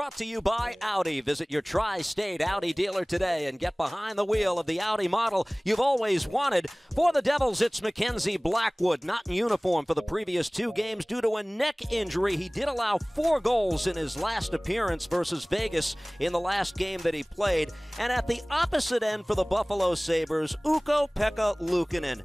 brought to you by Audi. Visit your tri state Audi dealer today and get behind the wheel of the Audi model you've always wanted. For the Devils, it's Mackenzie Blackwood, not in uniform for the previous two games due to a neck injury. He did allow four goals in his last appearance versus Vegas in the last game that he played. And at the opposite end for the Buffalo Sabres, Ukko Pekka Luukkonen.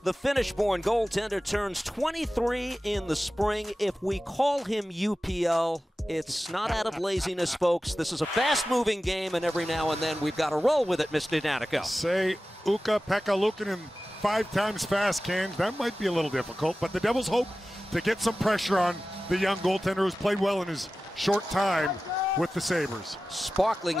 The Finnish born goaltender turns 23 in the spring. If we call him UPL, it's not out of laziness, folks. This is a fast moving game, and every now and then we've got to roll with it, Mr. Daneyko. Say Ukko Pekka Luukkonen five times fast, can. That might be a little difficult, but the Devils hope to get some pressure on the young goaltender who's played well in his short time with the Sabres. Sparkling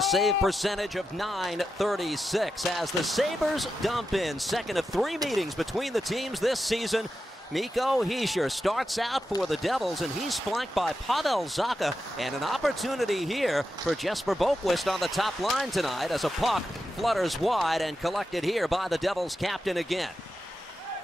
save percentage of 936 as the Sabres dump in. Second of three meetings between the teams this season. Nico Hischier starts out for the Devils, and he's flanked by Pavel Zacha. And an opportunity here for Jesper Boqvist on the top line tonight as a puck flutters wide and collected here by the Devils captain again.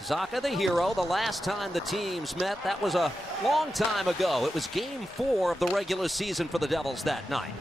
Zacha the hero. The last time the teams met, that was a long time ago. It was game four of the regular season for the Devils that night.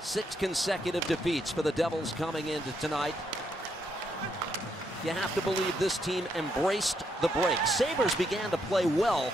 Six consecutive defeats for the Devils coming into tonight. You have to believe this team embraced the break. Sabres began to play well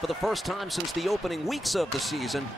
for the first time since the opening weeks of the season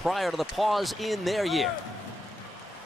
prior to the pause in their year.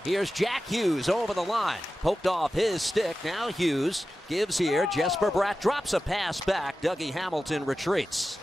Here's Jack Hughes over the line. Poked off his stick. Now Hughes gives here. Jesper Bratt drops a pass back. Dougie Hamilton retreats.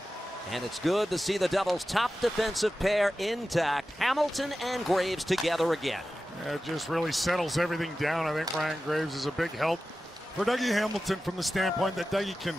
And it's good to see the Devils' top defensive pair intact. Hamilton and Graves together again. It just really settles everything down. I think Ryan Graves is a big help for Dougie Hamilton from the standpoint that Dougie can,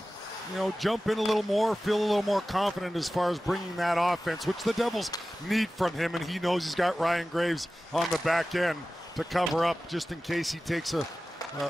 you know, jump in a little more, feel a little more confident as far as bringing that offense, which the Devils need from him, and he knows he's got Ryan Graves on the back end to cover up just in case he takes a,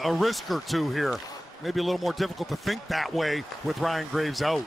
a risk or two here. Maybe a little more difficult to think that way with Ryan Graves out.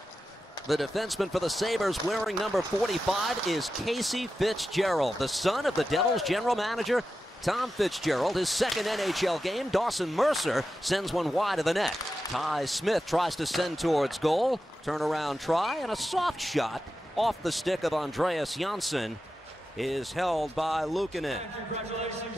The defenseman for the Sabres wearing number 45 is Casey Fitzgerald, the son of the Devils general manager Tom Fitzgerald, his second NHL game. Dawson Mercer sends one wide of the net. Ty Smith tries to send towards goal. Turnaround try and a soft shot off the stick of Andreas Johnsson is held by Luukkonen.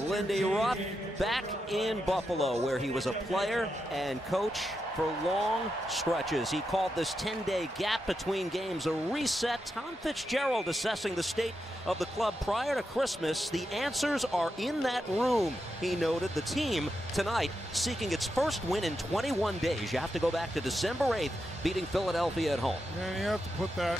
Lindy Ruff back in Buffalo where he was a player and coach for long stretches. He called this 10-day gap between games a reset. Tom Fitzgerald assessing the state of the club prior to Christmas. The answers are in that room, he noted. The team tonight seeking its first win in 21 days. You have to go back to December 8th, beating Philadelphia at home. And you have to put that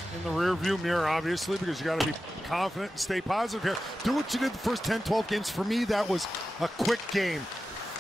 in the rearview mirror, obviously, because you got to be confident and stay positive here. Do what you did the first 10, 12 games. For me, that was a quick game.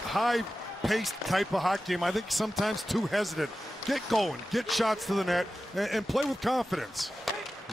High paced type of hockey game. I think sometimes too hesitant. Get going, get shots to the net, and, and play with confidence.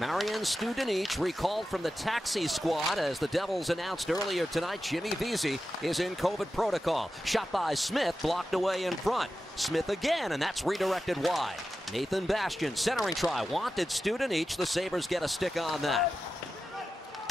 Marian Studenic recalled from the taxi squad as the Devils announced earlier tonight Jimmy Vesey is in COVID protocol. Shot by Smith, blocked away in front. Smith again, and that's redirected wide. Nathan Bastian, centering try, wanted Studenic. The Sabres get a stick on that.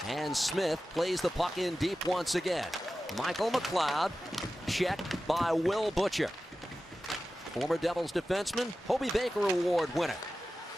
And Smith plays the puck in deep once again. Michael McLeod checked by Will Butcher. Former Devils defenseman, Hobey Baker Award winner.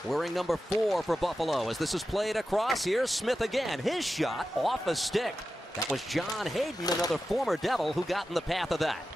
Wearing number four for Buffalo as this is played across here. Smith again. His shot off a stick. That was John Hayden, another former Devil who got in the path of that.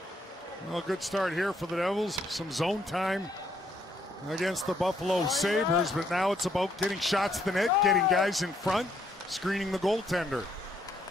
Well, good start here for the Devils. Some zone time against the Buffalo Sabres, but now it's about getting shots to the net, getting guys in front, screening the goaltender.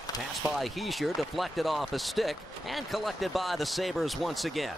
Pass by Hischier, deflected off a stick, and collected by the Sabres once again.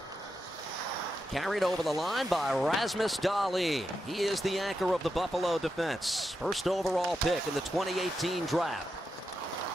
Carried over the line by Rasmus Dahlin. He is the anchor of the Buffalo defense. First overall pick in the 2018 draft.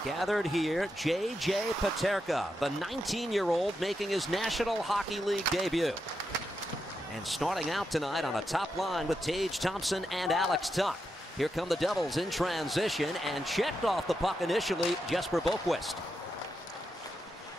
Gathered here, J.J. Peterka, the 19-year-old making his National Hockey League debut. And starting out tonight on a top line with Tage Thompson and Alex Tuch. Here come the Devils in transition and checked off the puck initially, Jesper Boqvist.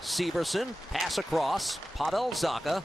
Severson, pass across, Pavel Zacha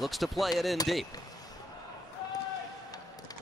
looks to play it in deep.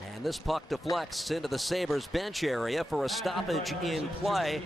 And this puck deflects into the Sabres bench area for a stoppage in play.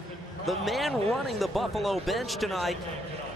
The man running the Buffalo bench tonight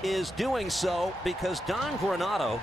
is doing so because Don Granato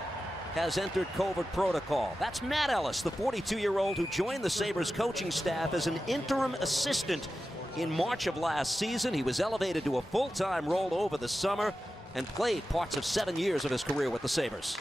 has entered COVID protocol. That's Matt Ellis, the 42-year-old who joined the Sabres coaching staff as an interim assistant in March of last season. He was elevated to a full-time role over the summer and played parts of seven years of his career with the Sabres.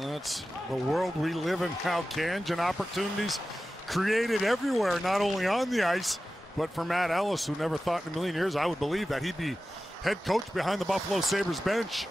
That's the world we live in now, Cange, and opportunities created everywhere, not only on the ice, but for Matt Ellis, who never thought in a million years I would believe that he'd be head coach behind the Buffalo Sabres bench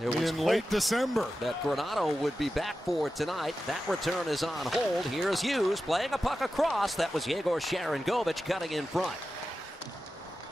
in late December. That Granato would be back for tonight. That return is on hold. Here's Hughes playing a puck across. That was Yegor Sharangovich cutting in front.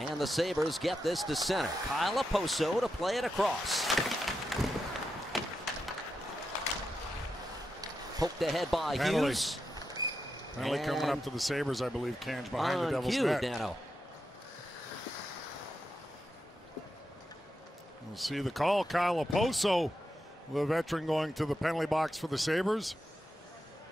And the Sabres get this to center. Kyle Okposo to play it across. Poked ahead by Penalty. Hughes. Penalty coming up to the Sabres, I believe, Cange behind the Devils cue, net. Dano. We'll see the call. Kyle Okposo, the veteran, going to the penalty box for the Sabres.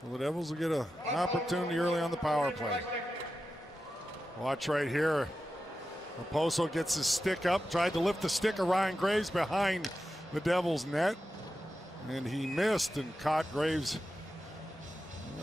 So the Devils will get an opportunity early on the power play. Watch right here. Okposo gets his stick up, tried to lift the stick of Ryan Graves behind the Devils' net, and he missed and caught Graves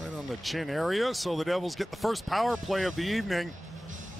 right on the chin area. So the Devils get the first power play of the evening,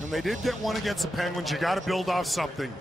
and they did get one against the Penguins. You got to build off something.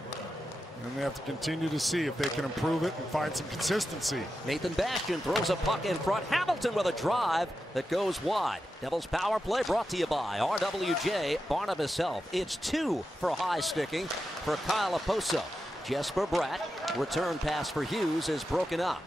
And they have to continue to see if they can improve it and find some consistency. Nathan Bastian throws a puck in front. Hamilton with a drive that goes wide. Devils power play brought to you by RWJ Barnabas Health. It's two for high sticking for Kyle Okposo. Jesper Bratt. Return pass for Hughes is broken up.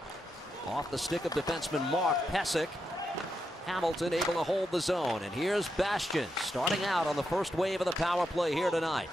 Off the stick of defenseman Mark Pysyk. Hamilton able to hold the zone. And here's Bastian starting out on the first wave of the power play here tonight.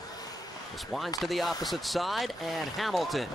This winds to the opposite side, and Hamilton.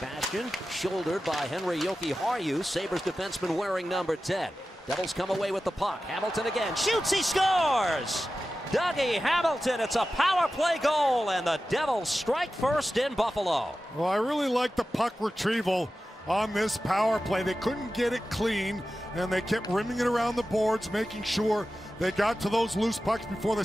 Bastian, shouldered by Henri Jokiharju, Sabres defenseman wearing number 10. Devils come away with the puck. Hamilton again shoots, he scores! Dougie Hamilton, it's a power play goal, and the Devils strike first in Buffalo. Well, I really like the puck retrieval on this power play. They couldn't get it clean, and they kept rimming it around the boards, making sure they got to those loose pucks before the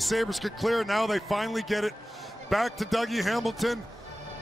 Sabres could clear. Now they finally get it back to Dougie Hamilton.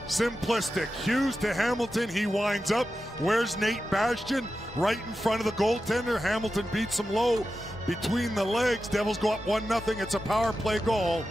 Simplistic. Hughes to Hamilton. He winds up. Where's Nate Bastian? Right in front of the goaltender. Hamilton beats him low between the legs. Devils go up 1 0. It's a power play goal.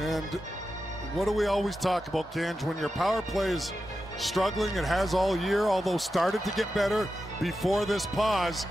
And what do we always talk about, Cange? When your power play is struggling, it has all year, although started to get better before this pause.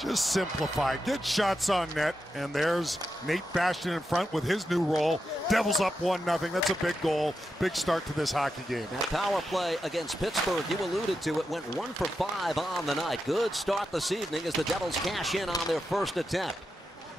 Just simplify. Get shots on net, and there's Nate Bastian in front with his new role. Devils up 1 0. That's a big goal. Big start to this hockey game. That power play against Pittsburgh, you alluded to it, went one for five on the night. Good start this evening as the Devils cash in on their first attempt.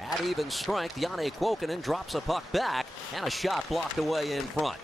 At even strength, Janne Kuokkanen drops a puck back and a shot blocked away in front.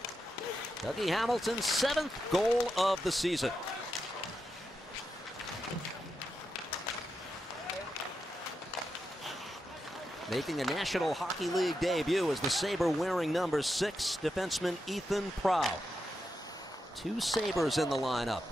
Dougie Hamilton's seventh goal of the season. Making a National Hockey League debut as the Sabre wearing number six, defenseman Ethan Prow. Two Sabres in the lineup.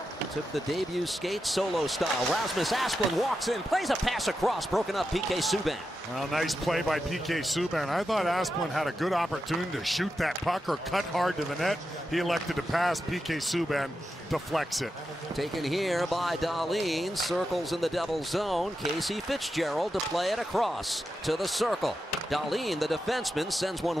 Took the debut skate solo style. Rasmus Asplund walks in, plays a pass across, broken up PK Subban. Well, nice play by PK Subban. I thought Asplund had a good opportunity to shoot that puck or cut hard to the net. He elected to pass. PK Subban deflects it. Taken here by Dahlin. Circles in the Devil's zone. Casey Fitzgerald to play it across to the circle. Dahlin, the defenseman, sends one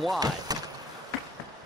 wide.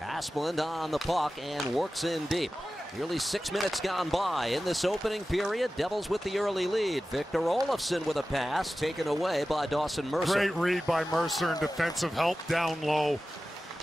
Asplund on the puck and works in deep. Nearly six minutes gone by in this opening period. Devils with the early lead. Victor Olofsson with a pass taken away by Dawson Mercer. Great read by Mercer and defensive help down low,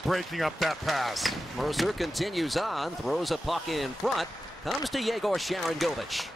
breaking up that pass. Mercer continues on, throws a puck in front, comes to Yegor Sharangovich.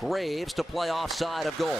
Graves to play offside of goal.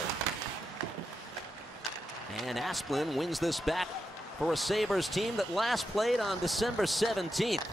And Asplund wins this back for a Sabres team that last played on December 17th.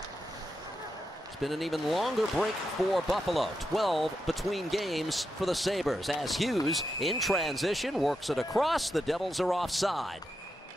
It's been an even longer break for Buffalo. 12 between games for the Sabres as Hughes in transition works it across. The Devils are offside.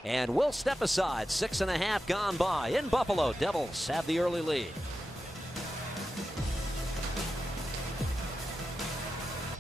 And will step aside. Six and a half gone by in Buffalo. Devils have the early lead.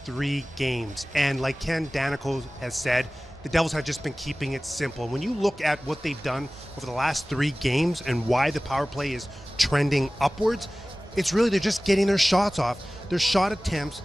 Three games. And like Ken Daneyko has said, the Devils have just been keeping it simple. When you look at what they've done over the last three games and why the power play is trending upwards, it's really they're just getting their shots off. Their shot attempts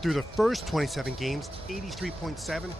through the first 27 games, 83.7.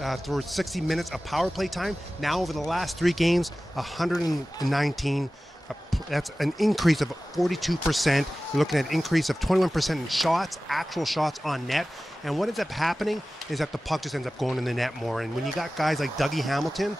uh, through 60 minutes of power play time. Now, over the last three games, 119. Uh, that's an increase of 42%. You're looking at an increase of 21% in shots, actual shots on net. And what ends up happening is that the puck just ends up going in the net more. And when you got guys like Dougie Hamilton,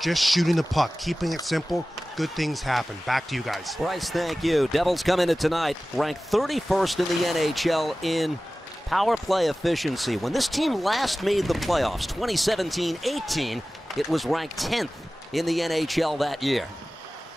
just shooting the puck, keeping it simple, good things happen. Back to you guys. Bryce, thank you. Devils come into tonight ranked 31st in the NHL in power play efficiency. When this team last made the playoffs, 2017-18, it was ranked 10th in the NHL that year.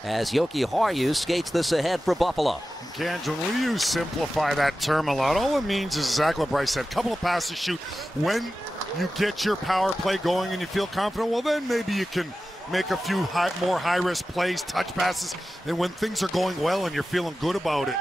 As Jokiharju skates this ahead for Buffalo. Ganj, when you simplify that term a lot, all it means is exactly what Bryce said. Couple of passes shoot. When you get your power play going and you feel confident, well, then maybe you can make a few high, more high risk plays, touch passes, and when things are going well and you're feeling good about it.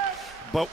But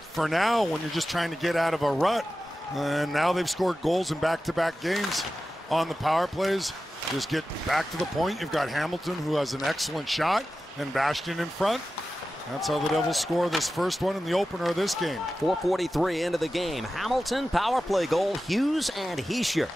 for now, when you're just trying to get out of a rut, and now they've scored goals in back to back games on the power plays, just get back to the point. You've got Hamilton, who has an excellent shot, and Bastian in front. That's how the Devils score this first one in the opener of this game. 4.43 into the game. Hamilton, power play goal, Hughes and Hischier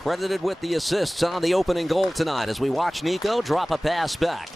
credited with the assists on the opening goal tonight as we watch Nico drop a pass back.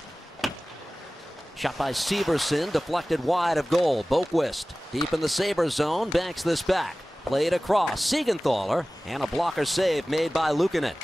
Shot by Severson, deflected wide of goal. Boqvist deep in the Sabre zone, banks this back. Played across. Siegenthaler, and a blocker save made by Luukkonen.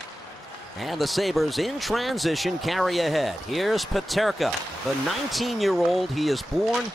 And the Sabres in transition carry ahead. Here's Peterka, the 19-year-old. He is born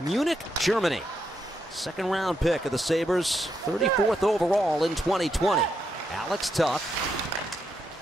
Munich, Germany. Second round pick of the Sabres, 34th overall in 2020. Alex Tuch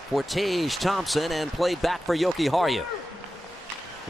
for Tage Thompson and played back for Jokiharju.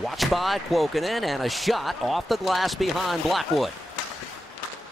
Watched by Kuokkanen and a shot off the glass behind Blackwood.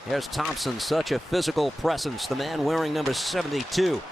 There's Thompson, such a physical presence, the man wearing number 72.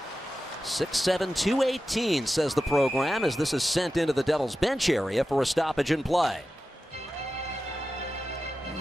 6'7", 218, says the program, as this is sent into the Devils bench area for a stoppage in play.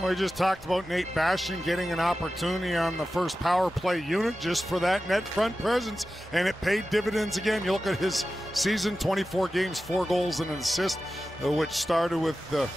We just talked about Nate Bastian getting an opportunity on the first power play unit just for that net front presence, and it paid dividends again. You look at his season 24 games, four goals and an assist, uh, which started with the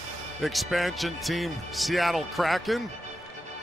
expansion team Seattle Kraken.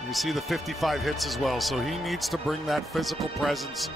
You see the 55 hits as well, so he needs to bring that physical presence.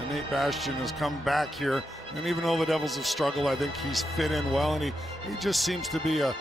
And Nate Bastian has come back here, and even though the Devils have struggled, I think he's fit in well, and he, he just seems to be a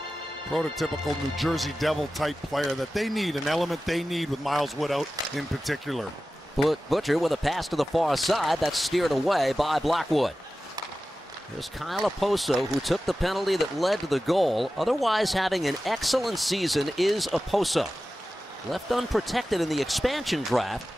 prototypical New Jersey Devil type player that they need, an element they need with Miles Wood out in particular. Butcher with a pass to the far side that's steered away by Blackwood. There's Kyle Okposo who took the penalty that led to the goal. Otherwise having an excellent season is Okposo. Left unprotected in the expansion draft.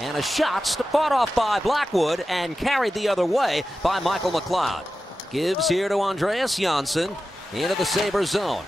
And a shot fought off by Blackwood and carried the other way by Michael McLeod. Gives here to Andreas Johnsson into the Sabre zone.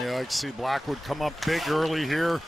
Yeah, I like to see Blackwood come up big early here,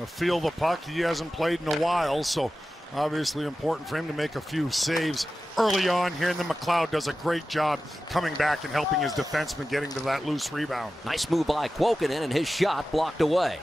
uh, feel the puck. He hasn't played in a while, so obviously important for him to make a few saves early on here. And then McLeod does a great job coming back and helping his defenseman getting to that loose rebound. Nice move by Kuokkanen, and his shot blocked away.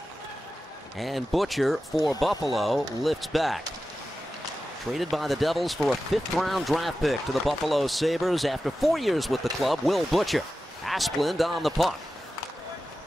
And Butcher for Buffalo lifts back. Traded by the Devils for a fifth round draft pick to the Buffalo Sabres after four years with the club, Will Butcher. Asplund on the puck.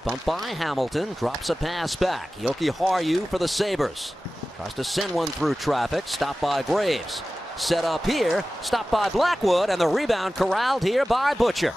Bump by Hamilton, drops a pass back. Jokiharju for the Sabres. Tries to send one through traffic, stopped by Graves. Set up here, stopped by Blackwood, and the rebound corralled here by Butcher.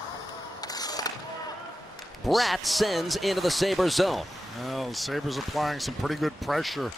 Bratt sends into the Sabres zone. Well, Sabres applying some pretty good pressure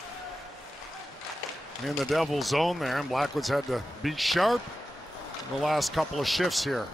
in the Devils zone there, and Blackwood's had to be sharp in the last couple of shifts here.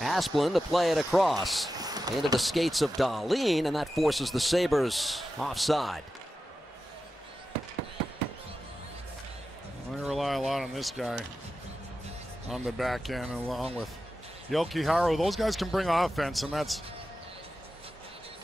Asplund to play it across into the skates of Dahlin, and that forces the Sabres offside. They rely a lot on this guy on the back end, along with Jokiharju. Those guys can bring offense, and that's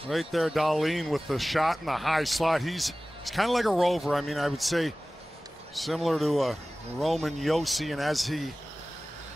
right there. Dahlin with the shot in the high slot. He's he's kind of like a rover. I mean, I would say similar to a Roman Josi, and as he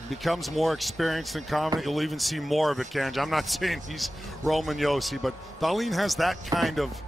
becomes more experienced and confident, you'll even see more of it, Kanj. I'm not saying he's Roman Josi, but Dahlin has that kind of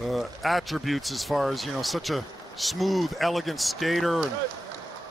uh, attributes as far as, you know, such a smooth, elegant skater and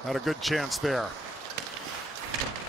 had a good chance there.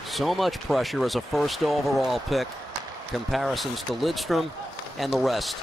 So much pressure as a first overall pick. Comparisons to Lidstrom and the rest.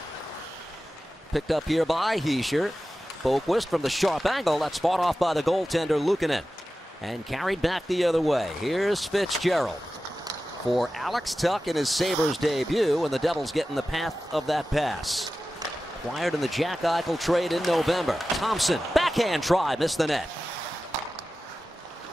Picked up here by Hischier. Boqvist from the sharp angle. That's fought off by the goaltender Luukkonen. And carried back the other way. Here's Fitzgerald for Alex Tuch in his Sabres debut, and the Devils get in the path of that pass. Acquired in the Jack Eichel trade in November. Thompson, backhand try, missed the net.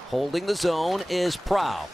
Holding the zone is Prow.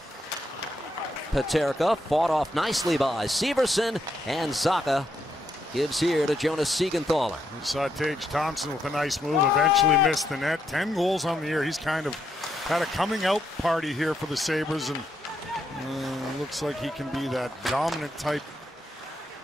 Peterka fought off nicely by Severson, and Zacha gives here to Jonas Siegenthaler. Saw Tage Thompson with a nice move, eventually missed the net. 10 goals on the year. He's kind of had a coming out party here for the Sabres, and uh, looks like he can be that dominant type,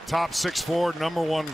top six forward, number one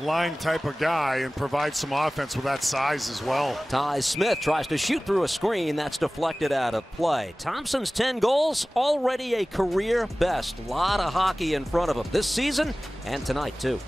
line type of guy and provide some offense with that size as well. Ty Smith tries to shoot through a screen that's deflected out of play. Thompson's 10 goals, already a career best. Lot of hockey in front of him this season and tonight, too.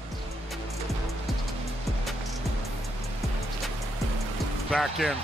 Back in.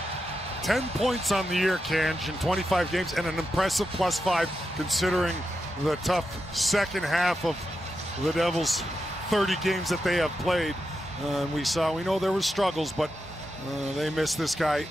10 points on the year, Kanj, in 25 games, and an impressive plus five considering the tough second half of the Devils' 30 games that they have played. Uh, and we saw, we know there was struggles, but uh, they missed this guy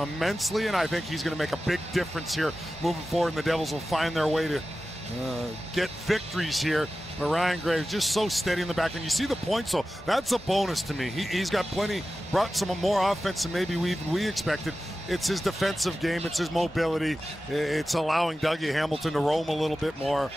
immensely, and I think he's going to make a big difference here moving forward, and the Devils will find their way to uh, get victories here. But Ryan Graves just so steady in the back, and you see the points, so that's a bonus to me. He, has got plenty, brought some more offense than maybe we we expected. It's his defensive game, it's his mobility, it's allowing Dougie Hamilton to roam a little bit more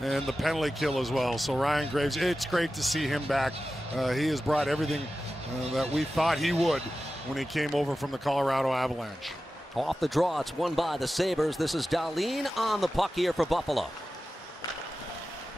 and the penalty kill as well. So Ryan Graves, it's great to see him back. Uh, he has brought everything uh, that we thought he would when he came over from the Colorado Avalanche. Off the draw, it's won by the Sabres. This is Dahlin on the puck here for Buffalo.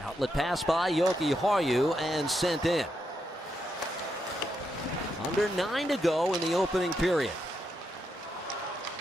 Outlet pass by Jokiharju and sent in. Under nine to go in the opening period.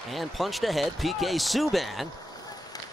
And punched ahead, PK Subban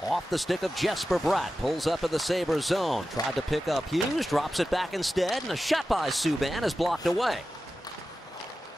off the stick of Jesper Bratt. Pulls up in the Sabre zone. Tried to pick up Hughes. Drops it back instead. And a shot by Subban is blocked away.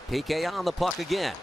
PK on the puck again.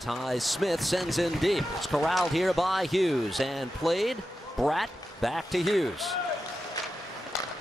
Ty Smith sends in deep. It's corralled here by Hughes and played. Bratt back to Hughes.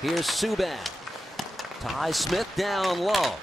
Here's Subban. Ty Smith down low.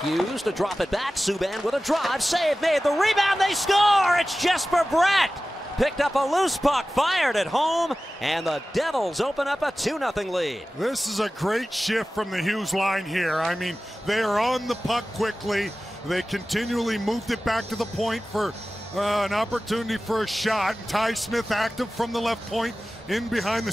Hughes to drop it back. Subban with a drive. Save made. The rebound. They score. It's Jesper Bratt. Picked up a loose puck, fired at home, and the Devils open up a 2 0 lead. This is a great shift from the Hughes line here. I mean, they are on the puck quickly. They continually moved it back to the point for uh, an opportunity for a shot. Ty Smith active from the left point in behind the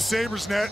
Sabres net.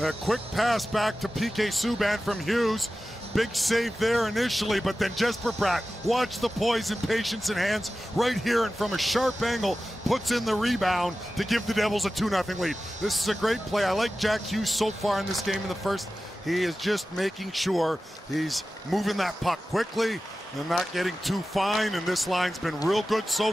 A quick pass back to PK Subban from Hughes. Big save there initially, but then Jesper Bratt, watch the poise and patience and hands right here and from a sharp angle puts in the rebound to give the Devils a 2 0 lead. This is a great play. I like Jack Hughes so far in this game in the first. He is just making sure he's moving that puck quickly and not getting too fine, and this line's been real good so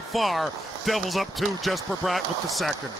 far. Devils up two, Jesper Bratt with the second.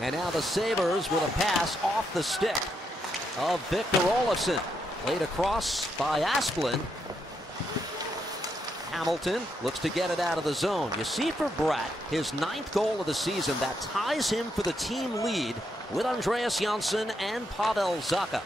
And now the Sabres with a pass off the stick of Victor Olofsson. Played across by Asplund. Hamilton looks to get it out of the zone. You see for Bratt, his ninth goal of the season, that ties him for the team lead with Andreas Johnsson and Pavel Zacha.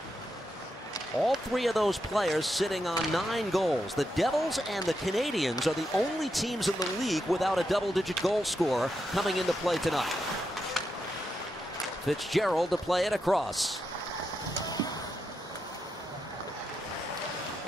All three of those players sitting on nine goals. The Devils and the Canadiens are the only teams in the league without a double-digit goal scorer coming into play tonight. Fitzgerald to play it across.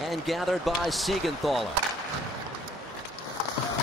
and gathered by Siegenthaler.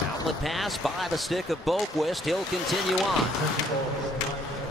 Outlet pass by the stick of Boqvist. He'll continue on.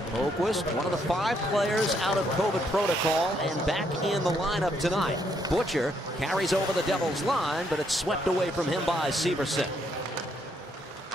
Boqvist, one of the five players out of COVID protocol and back in the lineup tonight. Butcher carries over the Devils line, but it's swept away from him by Severson.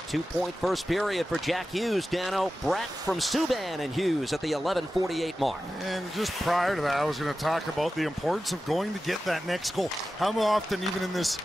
Two-point first period for Jack Hughes. Dano Bratt from Subban and Hughes at the 11:48 mark. And just prior to that, I was going to talk about the importance of going to get that next goal. How often, even in this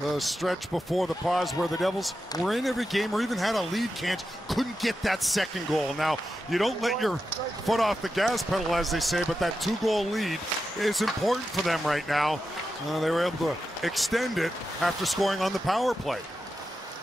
uh, stretch before the pause, where the Devils were in every game or even had a lead, can't couldn't get that second goal. Now you don't let your foot off the gas pedal, as they say, but that two-goal lead is important for them right now. Uh, they were able to extend it after scoring on the power play.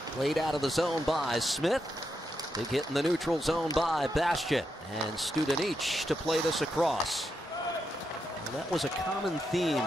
Played out of the zone by Smith. Big hit in the neutral zone by Bastian. And Studenic to play this across. That was a common theme,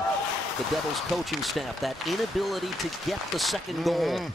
the Devils coaching staff, that inability to get the second goal. Mm.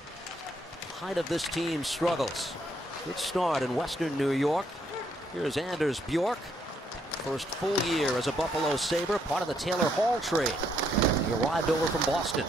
height of this team's struggles. Good start in Western New York. Here's Anders Bjork. First full year as a Buffalo Sabre, part of the Taylor Hall trade. He arrived over from Boston.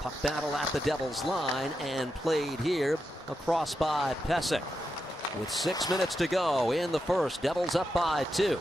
Puck battle at the Devils line and played here across by Pysyk. With six minutes to go in the first, Devils up by two.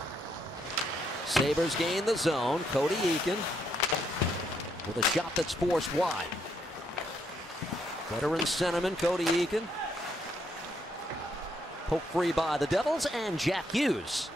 Sabres gain the zone. Cody Eakin with a shot that's forced wide. Veteran centerman Cody Eakin. Poke free by the Devils and Jack Hughes.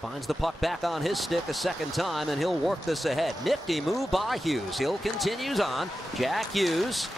Finds the puck back on his stick a second time and he'll work this ahead. Nifty move by Hughes. Hill continues on. Jack Hughes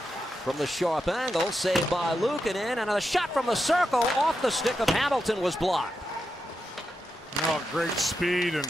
from the sharp angle, saved by Luukkonen, and a shot from the circle off the stick of Hamilton was blocked. Oh, great speed and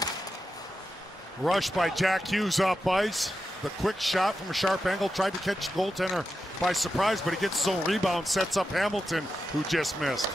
rush by Jack Hughes up ice. The quick shot from a sharp angle tried to catch the goaltender by surprise, but he gets his own rebound, sets up Hamilton, who just missed.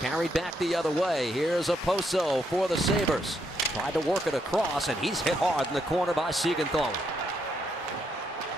Carried back the other way. Here's Okposo for the Sabres. Tried to work it across, and he's hit hard in the corner by Siegenthaler.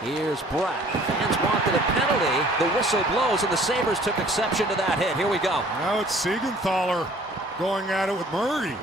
Here's Bratt. Fans wanted a penalty. The whistle blows, and the Sabres took exception to that hit. Here we go. Now it's Siegenthaler going at it with Murray.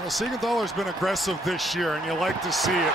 Well, Siegenthaler's been aggressive this year, and you like to see it.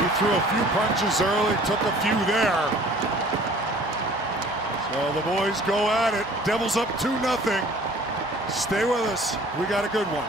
He threw a few punches early, took a few there. So the boys go at it. Devils up 2 nothing. Stay with us. We got a good one.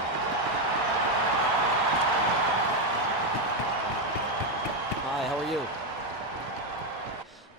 Hi, how are you?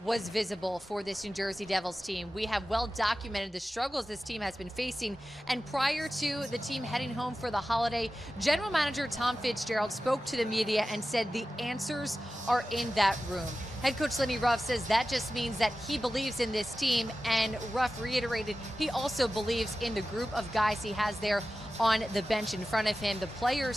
Was visible for this New Jersey Devils team. We have well documented the struggles this team has been facing. And prior to the team heading home for the holiday, General Manager Tom Fitzgerald spoke to the media and said the answers are in that room. Head coach Lindy Ruff says that just means that he believes in this team. And Ruff reiterated he also believes in the group of guys he has there on the bench in front of him. The players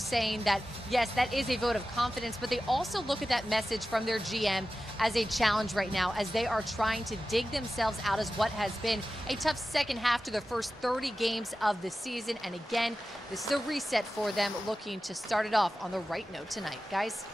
saying that, yes, that is a vote of confidence, but they also look at that message from their GM as a challenge right now as they are trying to dig themselves out as what has been a tough second half to the first 30 games of the season. And again, this is a reset for them looking to start it off on the right note tonight. Guys.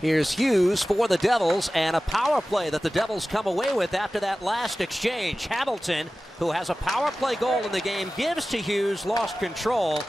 Here's Hughes for the Devils and a power play that the Devils come away with after that last exchange. Hamilton, who has a power play goal in the game, gives to Hughes, lost control,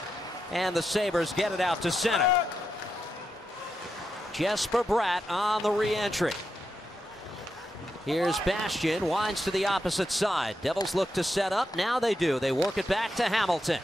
and the Sabres get it out to center. Jesper Bratt on the re-entry. Here's Bastian, winds to the opposite side. Devils look to set up. Now they do. They work it back to Hamilton.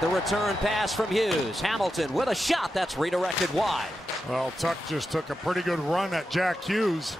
The return pass from Hughes. Hamilton with a shot that's redirected wide. Well, Tuch just took a pretty good run at Jack Hughes.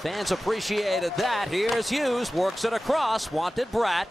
Fans appreciated that. Here's Hughes, works it across, wanted Bratt.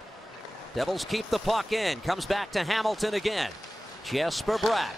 Devils keep the puck in, comes back to Hamilton again. Jesper Bratt.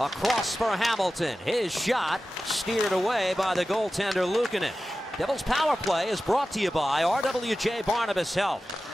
Across for Hamilton. His shot steered away by the goaltender Luukkonen. Devils power play is brought to you by RWJ Barnabas Health.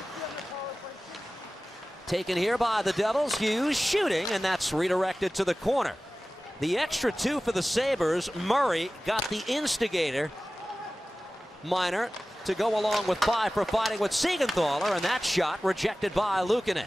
Taken here by the Devils. Hughes shooting, and that's redirected to the corner. The extra two for the Sabres. Murray got the instigator. Minor to go along with five for fighting with Siegenthaler, and that shot rejected by Luukkonen.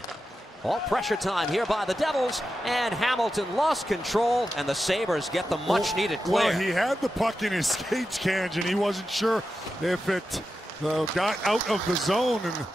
All pressure time here by the Devils, and Hamilton lost control, and the Sabres get the much needed clear. Well, he had the puck in his skates, Cage, and he wasn't sure if it uh, got out of the zone, and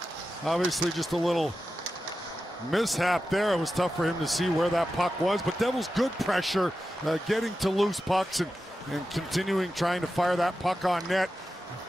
obviously just a little mishap there. It was tough for him to see where that puck was, but Devils good pressure, uh, getting to loose pucks and, and continuing trying to fire that puck on net.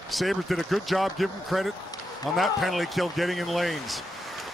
Sabres did a good job, give him credit on that penalty kill, getting in lanes.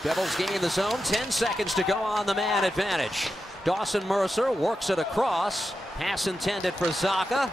Devils gain the zone, 10 seconds to go on the man advantage. Dawson Mercer works it across. Pass intended for Zacha.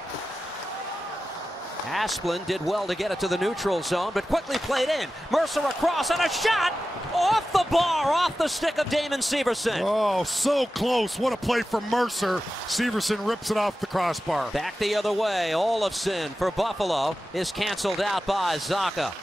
Asplund did well to get it to the neutral zone, but quickly played in. Mercer across and a shot off the bar, off the stick of Damon Severson. Oh, so close. What a play from Mercer. Severson rips it off the crossbar. Back the other way. Olofsson for Buffalo is canceled out by Zacha.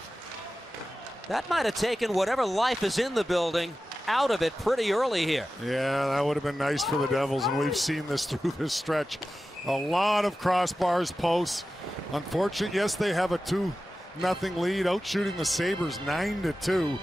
That might have taken whatever life is in the building out of it pretty early here. Yeah, that would have been nice for the Devils, and we've seen this through this stretch. A lot of crossbars, posts. Unfortunate, yes, they have a 2 nothing lead, out shooting the Sabres 9 to 2.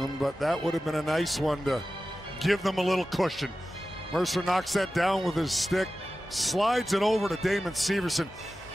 Um, but that would have been a nice one to give them a little cushion. Mercer knocks that down with his stick. slides it over to Damon Severson,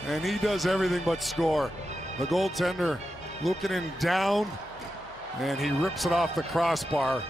and he does everything but score. The goaltender looking in down, and he rips it off the crossbar.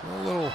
So a little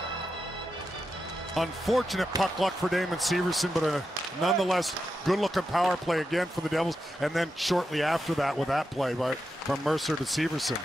unfortunate puck luck for Damon Severson, but a nonetheless good-looking power play again for the Devils. And then shortly after that, with that play by from Mercer to Severson.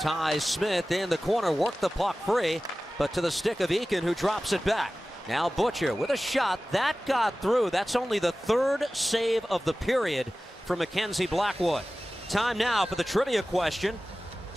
Ty Smith in the corner, worked the puck free, but to the stick of Eakin, who drops it back. Now Butcher with a shot that got through. That's only the third save of the period for Mackenzie Blackwood. Time now for the trivia question.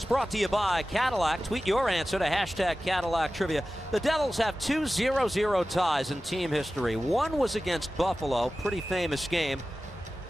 It's brought to you by Cadillac. Tweet your answer to hashtag Cadillac Trivia. The Devils have two 0-0 ties in team history. One was against Buffalo, pretty famous game.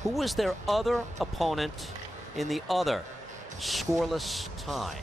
Who was their other opponent in the other scoreless tie?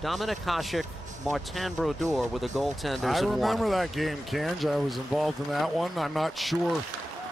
Dominik Hasek Martin Brodeur with the goaltenders. I remember that game, Kenj. I was involved in that one. I'm not sure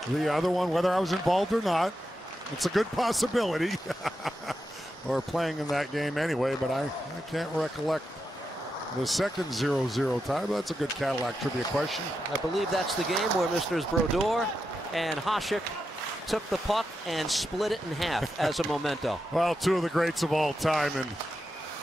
the other one, whether I was involved or not. It's a good possibility. or playing in that game anyway, but I, I can't recollect the second 0-0 tie, but that's a good Cadillac trivia question. I believe that's the game where Mr. Brodeur and Hasek took the puck and split it in half as a memento. Well, two of the greats of all time in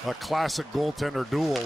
a classic goaltender duel.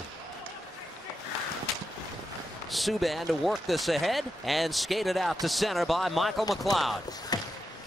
Subban to work this ahead and skated out to center by Michael McLeod.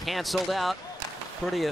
Canceled out pretty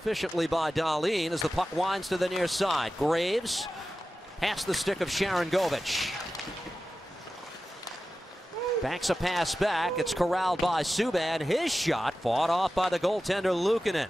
efficiently by Dahlin as the puck winds to the near side. Graves past the stick of Sharangovich. Banks a pass back. It's corralled by Subban. His shot fought off by the goaltender Luukkonen.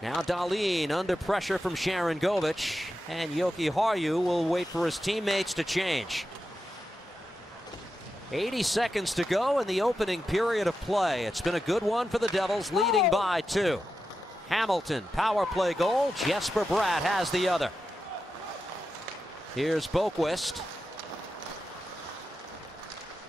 Now Dahlin under pressure from Sharangovich. And Jokiharju will wait for his teammates to change. 80 seconds to go in the opening period of play. It's been a good one for the Devils, leading by two. Hamilton, power play goal. Jesper Bratt has the other. Here's Boqvist.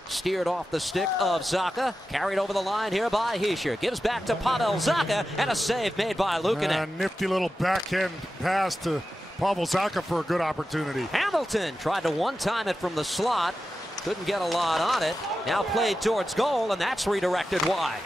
Steered off the stick of Zacha. Carried over the line here by Hischier. Gives back to Pavel Zacha, And a save made by Luukkonen. A nifty little backhand pass to Pavel Zacha for a good opportunity. Hamilton tried to one-time it from the slot. Couldn't get a lot on it. Now played towards goal, and that's redirected wide.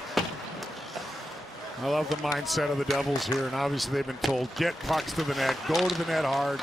I love the mindset of the Devils here, and obviously they've been told, get pucks to the net, go to the net hard.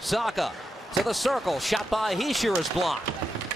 Zacha to the circle, shot by Hischier is blocked.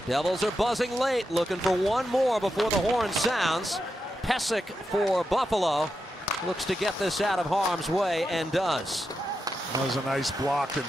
Devils are buzzing late, looking for one more before the horn sounds. Pysyk for Buffalo looks to get this out of harm's way and does. That was a nice block in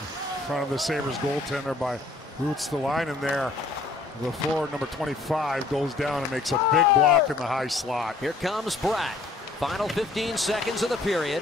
front of the Sabres goaltender by Ruotsalainen in there. The forward, number 25, goes down and makes a big block in the high slot. Here comes Bratt. Final 15 seconds of the period.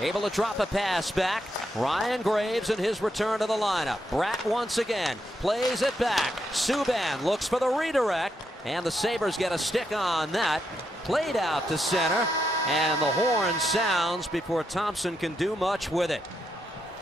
Able to drop a pass back. Ryan Graves in his return to the lineup. Bratt once again plays it back. Subban looks for the redirect. And the Sabres get a stick on that. Played out to center. And the horn sounds before Thompson can do much with it.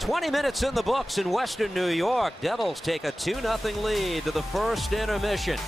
20 minutes in the books in Western New York. Devils take a 2 0 lead to the first intermission.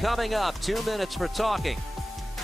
Coming up, two minutes for talking.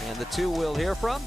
And the two we'll hear from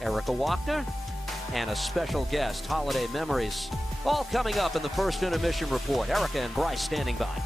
Erika Wachter and a special guest, Holiday Memories. All coming up in the first intermission report. Erica and Bryce standing by.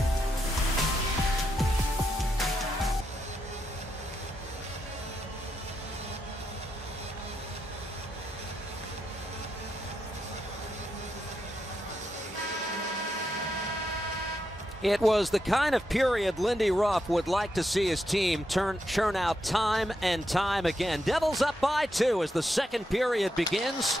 It was the kind of period Lindy Ruff would like to see his team turn churn out time and time again. Devils up by two as the second period begins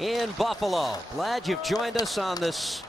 in Buffalo. Glad you've joined us on this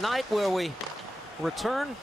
night where we return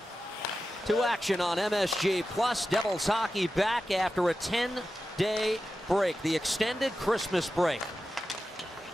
to action on MSG Plus. Devils hockey back after a 10-day break, the extended Christmas break.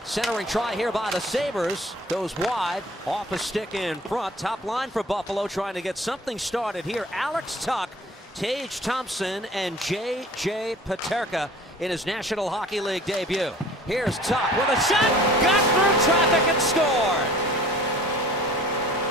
Centering try here by the Sabres. Goes wide. Off a stick in front. Top line for Buffalo trying to get something started here. Alex Tuch, Tage Thompson, and J.J. Peterka in his National Hockey League debut. Here's Tuch with a shot. Got through traffic and scored.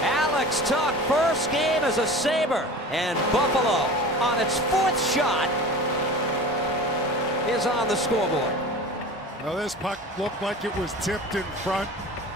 Alex Tuch, first game as a Sabre. And Buffalo on its fourth shot is on the scoreboard. Now this puck looked like it was tipped in front,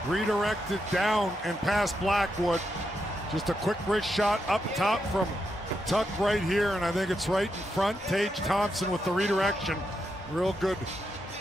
redirected down and past Blackwood. Just a quick wrist shot up top from Tuch right here, and I think it's right in front. Tage Thompson with the redirection. Real good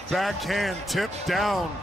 backhand tip down.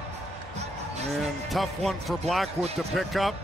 And tough one for Blackwood to pick up.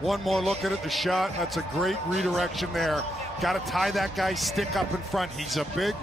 One more look at it, the shot. That's a great redirection there. Got to tie that guy's stick up in front. He's a big,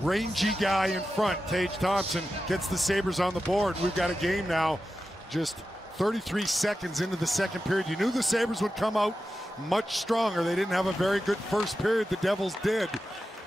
rangy guy in front. Tage Thompson gets the Sabres on the board. We've got a game now. Just 33 seconds into the second period. You knew the Sabres would come out much stronger. They didn't have a very good first period. The Devils did.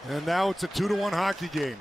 And now it's a two to one hockey game.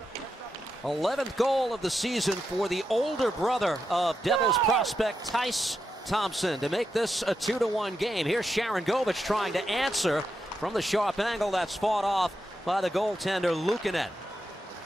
11th goal of the season for the older brother of Devils prospect Tyce Thompson to make this a 2 to 1 game. Here's Sharangovich trying to answer from the sharp angle that's fought off by the goaltender Luukkonen.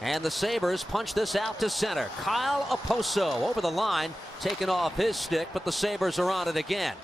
And the Sabres punch this out to center. Kyle Okposo over the line, taking off his stick, but the Sabres are on it again.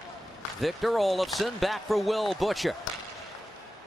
Victor Olofsson back for Will Butcher.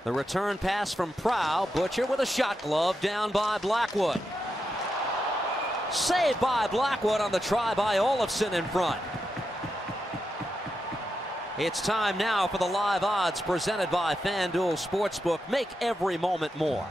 The return pass from Prow. Butcher with a shot glove down by Blackwood. Saved by Blackwood on the try by Olofsson in front. It's time now for the live odds presented by FanDuel Sportsbook. Make every moment more.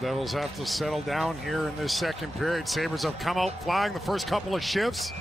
Devils have to settle down here in this second period. Sabres have come out flying the first couple of shifts.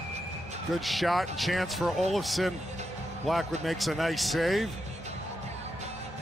Good shot and chance for Olofsson. Blackwood makes a nice save.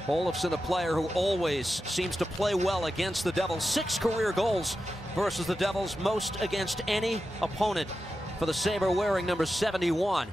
Olofsson, a player who always seems to play well against the Devils. Six career goals versus the Devils, most against any opponent for the Sabre wearing number 71.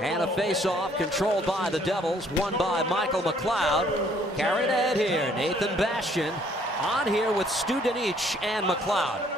And a face-off controlled by the Devils, won by Michael McLeod. Carried ahead here, Nathan Bastian on here with Studenic and McLeod.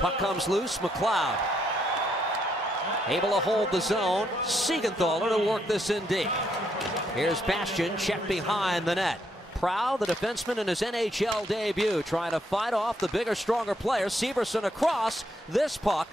Puck comes loose, McLeod able to hold the zone. Siegenthaler to work this in deep. Here's Bastian check behind the net. Prow, the defenseman in his NHL debut, trying to fight off the bigger, stronger player. Severson across. This puck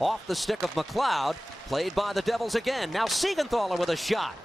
off the stick of McLeod. Played by the Devils again. Now Siegenthaler with a shot.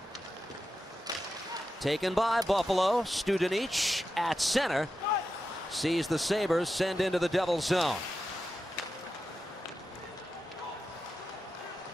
Taken by Buffalo. Studenic at center. Sees the Sabres send into the Devils zone.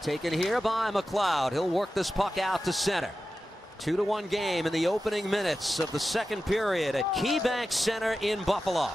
Taken here by McLeod. He'll work this puck out to center. Two to one game in the opening minutes of the second period at KeyBank Center in Buffalo.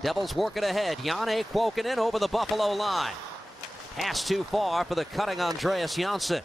Devils work it ahead. Janne Kuokkanen over the Buffalo line. Pass too far for the cutting Andreas Johnsson.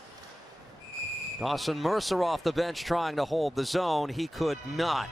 Dawson Mercer off the bench trying to hold the zone. He could not.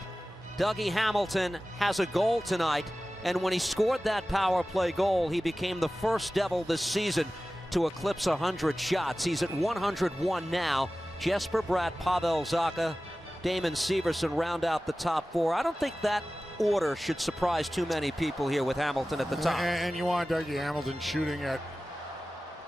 Dougie Hamilton has a goal tonight, and when he scored that power play goal, he became the first Devil this season to eclipse 100 shots. He's at 101 now. Jesper Bratt, Pavel Zacha, Damon Severson round out the top four. I don't think that order should surprise too many people here with Hamilton at the top. And you want Dougie Hamilton shooting at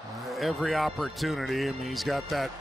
uh, every opportunity. I mean, he's got that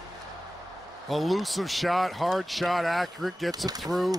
elusive shot, hard shot, accurate, gets it through.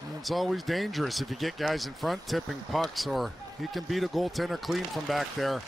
And it's always dangerous if you get guys in front tipping pucks, or he can beat a goaltender clean from back there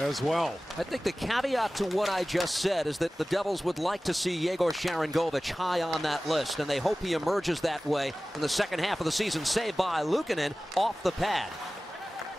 as well. I think the caveat to what I just said is that the Devils would like to see Yegor Sharangovich high on that list, and they hope he emerges that way in the second half of the season. Saved by Luukkonen off the pad.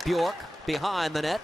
Bjork behind the net.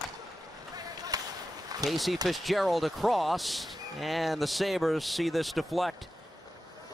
Casey Fitzgerald across, and the Sabres see this deflect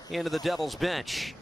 into the Devils bench.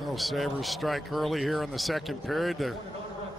Well, Sabres strike early here in the second period to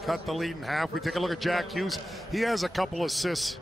cut the lead in half. We take a look at Jack Hughes. He has a couple assists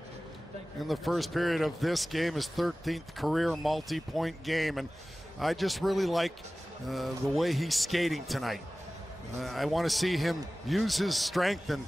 in the first period of this game, his 13th career multi-point game, and I just really like uh, the way he's skating tonight. Uh, I want to see him use his strength and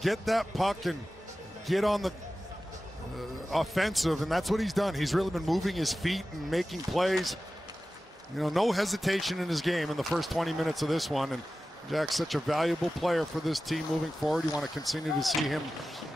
get that puck and get on the uh, offensive, and that's what he's done. He's really been moving his feet and making plays. You know, no hesitation in his game in the first 20 minutes of this one, and Jack's such a valuable player for this team moving forward. You want to continue to see him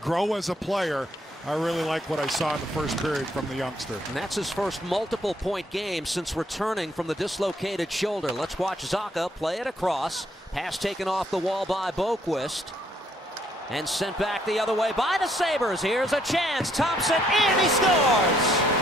grow as a player. I really like what I saw in the first period from the youngster. And that's his first multiple point game since returning from the dislocated shoulder. Let's watch Zacha play it across. Pass taken off the wall by Boqvist. And sent back the other way by the Sabres. Here's a chance. Thompson in, he scores!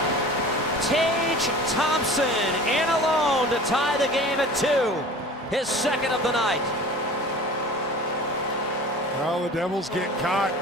Tage Thompson in alone to tie the game at two his second of the night. Well, the Devils get caught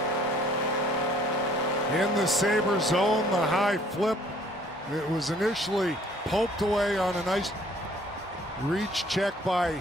in the Sabre zone. The high flip. It was initially poked away on a nice reach check by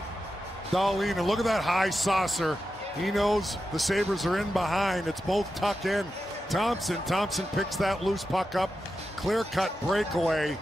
Dahlin. And look at that high saucer. He knows the Sabres are in behind. It's both tuck in. Thompson. Thompson picks that loose puck up. Clear cut breakaway.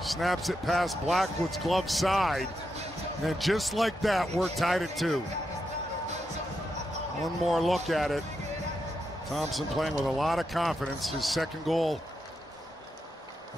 Snaps it past Blackwood's glove side. And just like that, we're tied at two. One more look at it. Thompson playing with a lot of confidence. His second goal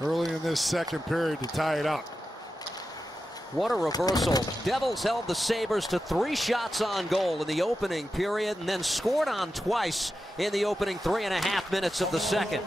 early in this second period to tie it up. What a reversal. Devils held the Sabres to three shots on goal in the opening period and then scored on twice in the opening three and a half minutes of the second.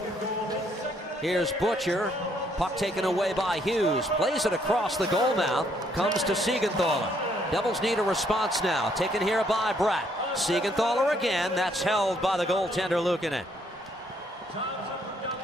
Here's Butcher. Puck taken away by Hughes. Plays it across the goal mouth. Comes to Siegenthaler. Devils need a response now. Taken here by Bratt. Siegenthaler again. That's held by the goaltender Luukkonen.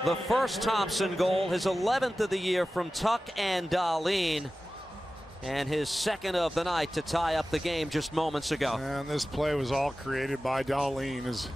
The first Thompson goal, his 11th of the year from Tuch and Dahlin. And his second of the night to tie up the game just moments ago. And this play was all created by Dahlin as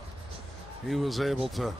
he was able to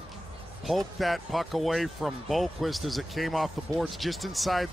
poke that puck away from Boqvist as it came off the boards just inside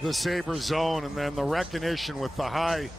the Sabre zone. And then the recognition with the high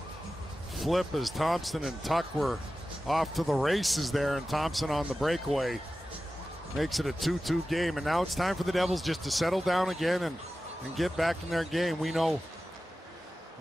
flip as Thompson and Tuch were off to the races there and Thompson on the breakaway makes it a 2-2 game. And now it's time for the Devils just to settle down again and, and get back in their game. We know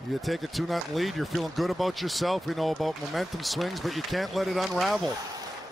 you take a 2-0 lead, you're feeling good about yourself. We know about momentum swings, but you can't let it unravel.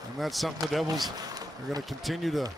And that's something the Devils are going to continue to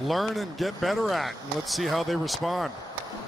learn and get better at. And let's see how they respond.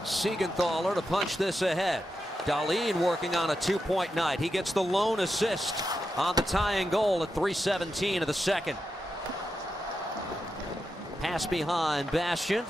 Siegenthaler to punch this ahead. Dahlin working on a two-point night. He gets the lone assist on the tying goal at 3:17 of the second. Pass behind Bastian.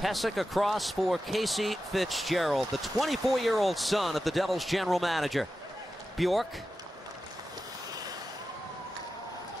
Pysyk across for Casey Fitzgerald, the 24-year-old son of the Devils general manager. Bjork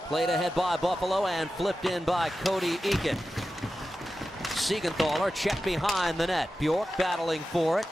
played ahead by Buffalo and flipped in by Cody Eakin. Siegenthaler checked behind the net. Bjork battling for it.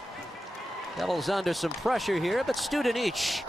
Devils under some pressure here, but Studenic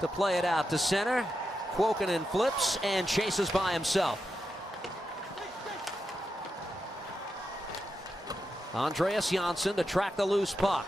to play it out to center. Kuokkanen flips and chases by himself. Andreas Johnsson to track the loose puck.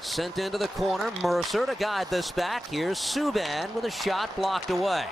Sent into the corner. Mercer to guide this back. Here's Subban with a shot blocked away.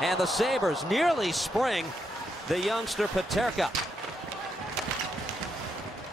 And the Sabres nearly spring the youngster Peterka.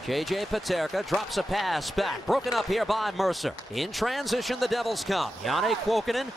JJ Peterka drops a pass back. Broken up here by Mercer. In transition, the Devils come. Janne Kuokkanen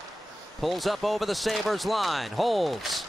pulls up over the Sabres line. Holds.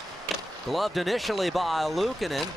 Gloved initially by Luukkonen.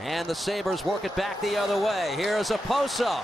And the Sabres work it back the other way. Here's Okposo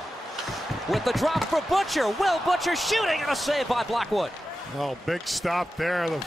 with the drop for Butcher. Will Butcher shooting and a save by Blackwood. Oh, big stop there. The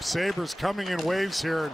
Sabres coming in waves here.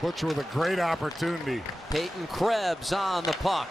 Butcher with a great opportunity. Peyton Krebs on the puck.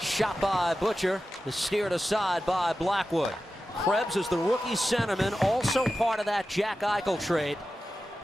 Shot by Butcher, is steered aside by Blackwood. Krebs is the rookie centerman, also part of that Jack Eichel trade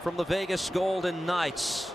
from the Vegas Golden Knights.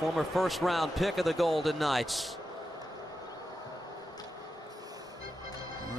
Former first round pick of the Golden Knights.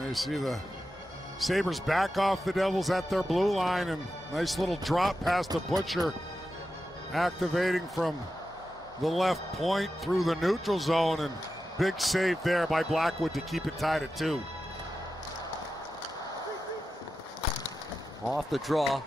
You see the Sabres back off the Devils at their blue line and nice little drop past the Butcher activating from the left point through the neutral zone and big save there by Blackwood to keep it tied at two. Off the draw.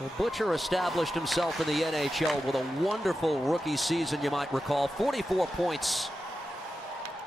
Well, Butcher established himself in the NHL with a wonderful rookie season, you might recall. 44 points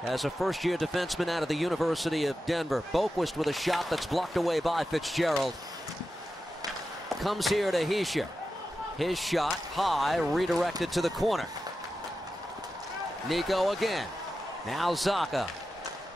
as a first-year defenseman out of the University of Denver. Boqvist with a shot that's blocked away by Fitzgerald. Comes here to Hischier. His shot high, redirected to the corner. Nico again. Now Zacha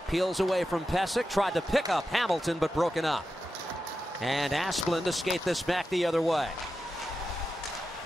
Peels away from Pysyk. Tried to pick up Hamilton, but broken up. And Asplund to skate this back the other way.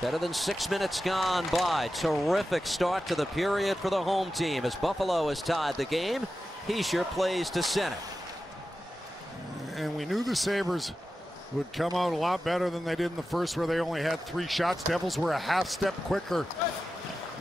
Better than six minutes gone by. Terrific start to the period for the home team as Buffalo has tied the game. Hischier plays to center. And we knew the Sabres would come out a lot better than they did in the first where they only had three shots. Devils were a half step quicker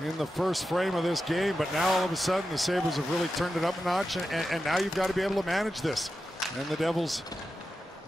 in the first frame of this game, but now all of a sudden the Sabres have really turned it up a notch, and, and now you've got to be able to manage this. And the Devils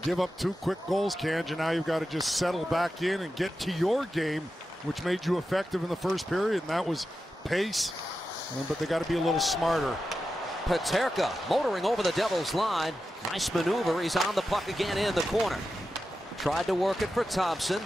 give up two quick goals, Canja. Now you've got to just settle back in and get to your game, which made you effective in the first period, and that was pace. Uh, but they got to be a little smarter. Peterka motoring over the Devils line. Nice maneuver. He's on the puck again in the corner. Tried to work it for Thompson.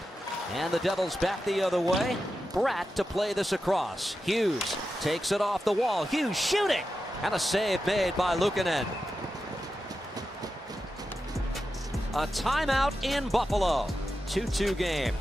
And the Devils back the other way. Bratt to play this across. Hughes takes it off the wall. Hughes shooting. And a save made by Luukkonen. A timeout in Buffalo. 2-2 game.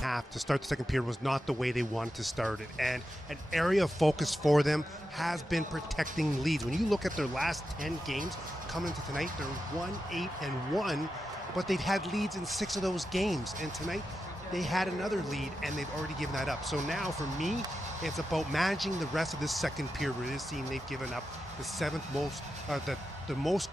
half to start the second period was not the way they wanted to start it. And an area of focus for them has been protecting leads. When you look at their last 10 games coming into tonight, they're 1 8 and 1, but they've had leads in six of those games. And tonight, they had another lead and they've already given that up. So now for me, it's about managing the rest of this second period this team they've given up the seventh most, uh, the, the most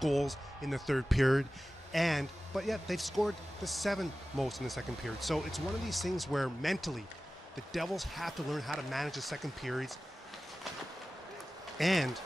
goals in the third period. And but yet they've scored the seven most in the second period. So it's one of these things where mentally the Devils have to learn how to manage the second periods and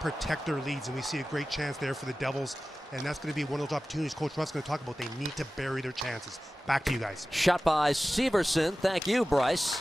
protect their leads. And we see a great chance there for the Devils. And that's going to be one of those opportunities Coach Ruff is going to talk about. They need to bury their chances. Back to you guys. Shot by Severson. Thank you, Bryce.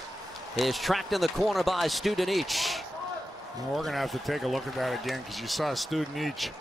Is tracked in the corner by Studenic. Well, we're going to have to take a look at that again because you saw Studenic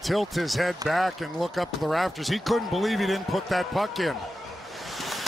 tilt his head back and look up to the rafters. He couldn't believe he didn't put that puck in.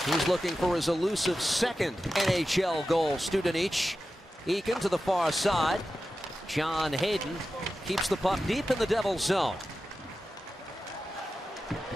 He's looking for his elusive second NHL goal. Studenic. Eakin to the far side. John Hayden keeps the puck deep in the Devil's zone.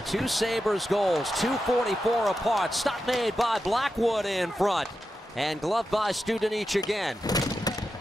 Two Sabres goals, 244 apart. Stop made by Blackwood in front. And gloved by Studenic again.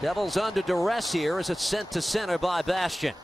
Devils under duress here as it's sent to center by Bastian.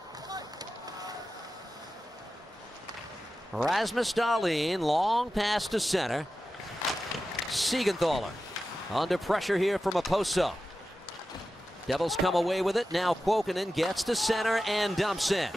Rasmus Dahlin, long pass to center. Siegenthaler under pressure here from Okposo. Devils come away with it. Now Kuokkanen gets to center and dumps in.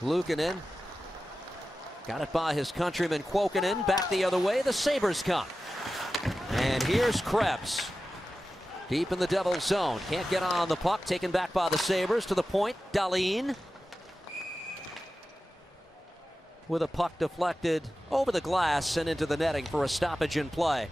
Luukkonen got it by his countryman Kuokkanen. Back the other way. The Sabres come. And here's Krebs. Deep in the Devils zone. Can't get on the puck. Taken back by the Sabres to the point. Dahlin. With a puck deflected over the glass and into the netting for a stoppage in play.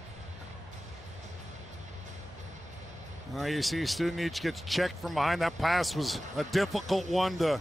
Uh, you see Studenic gets checked from behind. That pass was a difficult one to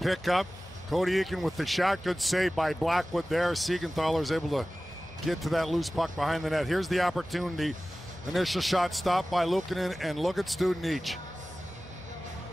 pick up. Cody Eakin with the shot. Good save by Blackwood there. Siegenthaler is able to get to that loose puck behind the net. Here's the opportunity. Initial shot stopped by Luukkonen, and look at Studenic.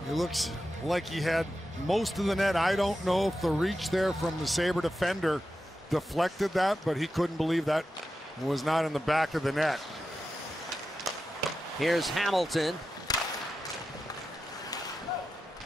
He looks like he had most of the net. I don't know if the reach there from the Sabre defender deflected that, but he couldn't believe that was not in the back of the net. Here's Hamilton.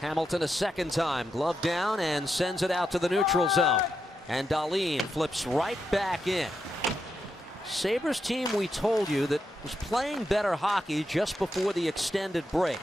Hamilton a second time, glove down and sends it out to the neutral zone. And Dahlin flips right back in. Sabres team, we told you, that was playing better hockey just before the extended break.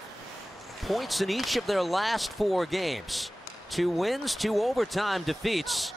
Points in each of their last four games. Two wins, two overtime defeats,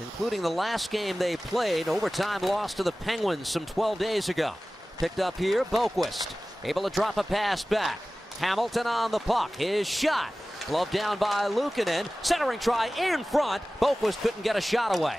including the last game they played. Overtime loss to the Penguins some 12 days ago. Picked up here, Boqvist. Able to drop a pass back. Hamilton on the puck. His shot. Glove down by Luukkonen. Centering try in front. Boqvist couldn't get a shot away.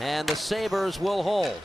And the Sabres will hold.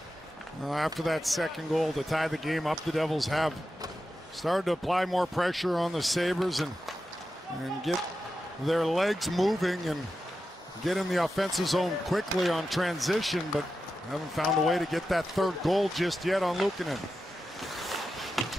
Well, after that second goal to tie the game up, the Devils have started to apply more pressure on the Sabres and, and get their legs moving and get in the offensive zone quickly on transition, but haven't found a way to get that third goal just yet on Luukkonen.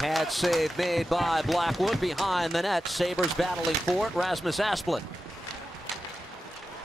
Had save made by Blackwood behind the net. Sabres battling for it. Rasmus Asplund.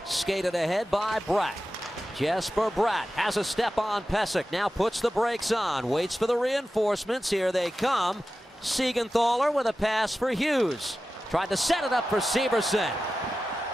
Skated ahead by Bratt. Jesper Bratt has a step on Pysyk. Now puts the brakes on. Waits for the reinforcements. Here they come. Siegenthaler with a pass for Hughes. Tried to set it up for Severson.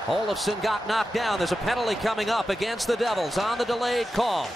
Olofsson got knocked down. There's a penalty coming up against the Devils on the delayed call.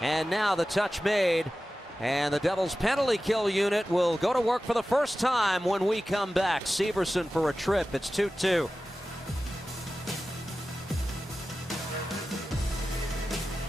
And now the touch made. And the Devils penalty kill unit will go to work for the first time when we come back. Severson for a trip. It's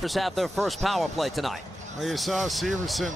2-2. have their first power play tonight. Well, you saw Severson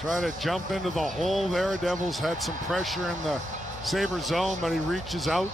Try to jump into the hole there. Devils had some pressure in the Sabre zone, but he reaches out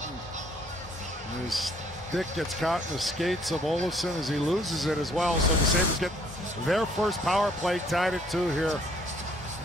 and his stick gets caught in the skates of Olofsson as he loses it as well. So the Sabres get their first power play tied at two here.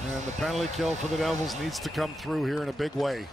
And the penalty kill for the Devils needs to come through here in a big way.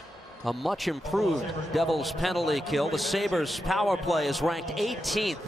A much improved Devils penalty kill. The Sabres power play is ranked 18th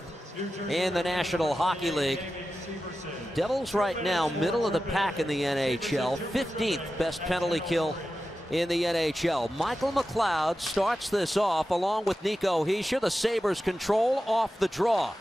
in the National Hockey League. Devils right now middle of the pack in the NHL, 15th best penalty kill in the NHL. Michael McLeod starts this off along with Nico Hischier. The Sabres control off the draw.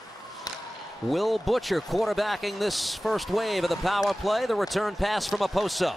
Will Butcher quarterbacking this first wave of the power play. The return pass from Okposo.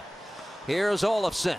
Here's Olofsson.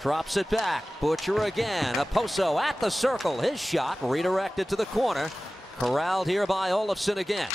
Drops it back. Butcher again. Okposo at the circle. His shot redirected to the corner. Corralled here by Olofsson again.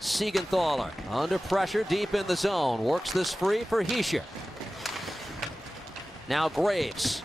Siegenthaler under pressure deep in the zone. Works this free for Hischier. Now Graves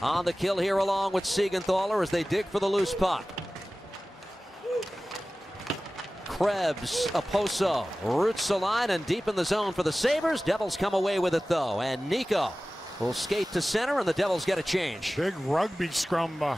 on the kill here along with Siegenthaler as they dig for the loose puck. Krebs, Okposo, roots the line and deep in the zone for the Sabres. Devils come away with it though. And Nico will skate to center and the Devils get a change. Big rugby scrum uh,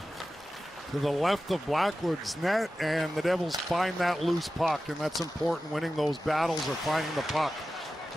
to the left of Blackwood's net and the Devils find that loose puck and that's important winning those battles or finding the puck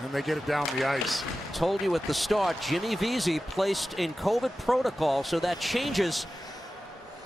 and they get it down the ice. Told you at the start, Jimmy Vesey placed in COVID protocol, so that changes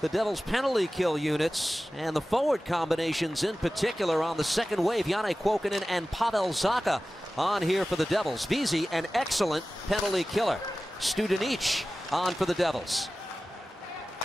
the Devils penalty kill units and the forward combinations in particular on the second wave. Janne Kuokkanen and Pavel Zacha on here for the Devils. Vesey, an excellent penalty killer. Studenic on for the Devils.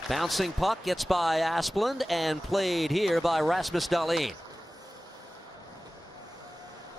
Bouncing puck gets by Asplund and played here by Rasmus Dahlin.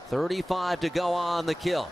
35 to go on the kill.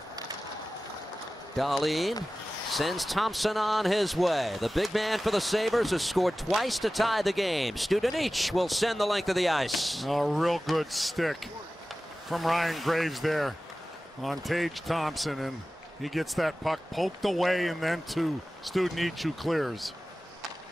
Dahlin sends Thompson on his way. The big man for the Sabres has scored twice to tie the game. Studenic will send the length of the ice. A real good stick from Ryan Graves there on Tage Thompson and he gets that puck poked away and then to Studenic who clears.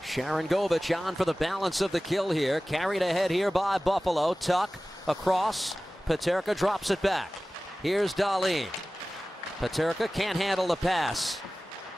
Sharangovich on for the balance of the kill here. Carried ahead here by Buffalo. Tuch across. Peterka drops it back. Here's Dahlin. Peterka can't handle the pass.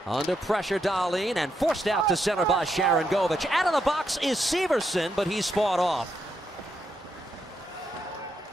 Under pressure, Dahlin, and forced out to center by Sharangovich. Out of the box is Severson, but he's fought off.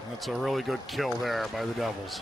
That's a really good kill there by the Devils.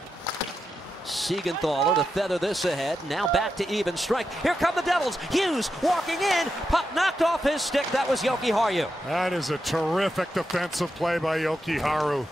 Siegenthaler to feather this ahead. Now back to even strength. Here come the Devils. Hughes walking in. Puck knocked off his stick. That was Jokiharju. That is a terrific defensive play by Jokiharju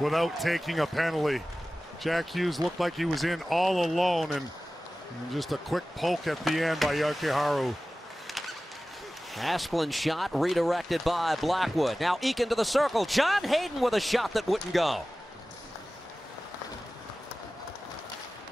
without taking a penalty. Jack Hughes looked like he was in all alone and, just a quick poke at the end by Jokiharju. Asplund shot redirected by Blackwood. Now Eakin to the circle. John Hayden with a shot that wouldn't go.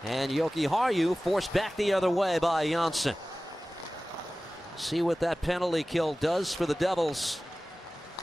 And Jokiharju forced back the other way by Johnsson. See what that penalty kill does for the Devils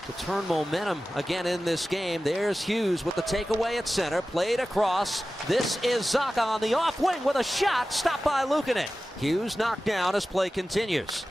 to turn momentum again in this game. There's Hughes with the takeaway at center, played across. This is Zacha on the off wing with a shot, stopped by Luukkonen. Hughes knocked down as play continues.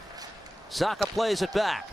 Zacha plays it back.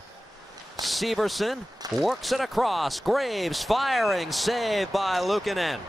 Severson works it across. Graves firing, save by Luukkonen.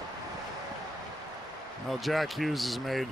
Well, Jack Hughes has made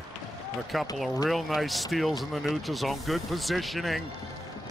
a couple of real nice steals in the neutral zone. Good positioning,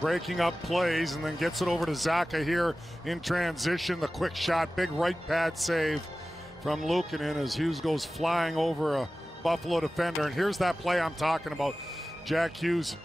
breaking up plays, and then gets it over to Zacha here in transition. The quick shot, big right pad save from Luukkonen as Hughes goes flying over a Buffalo defender. And here's that play I'm talking about. Jack Hughes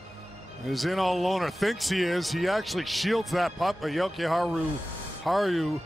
is in all alone, or thinks he is. He actually shields that puck, but Jokiharju Haru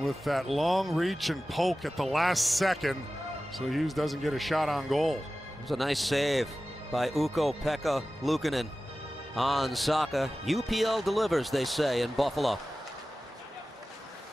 with that long reach and poke at the last second. So Hughes doesn't get a shot on goal. It was a nice save by Ukko-Pekka Luukkonen on Zacha. UPL delivers, they say, in Buffalo.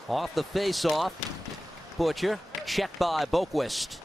Off the face-off, Butcher, checked by Boqvist.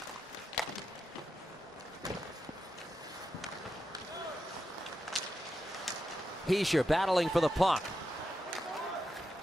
Hischier battling for the puck.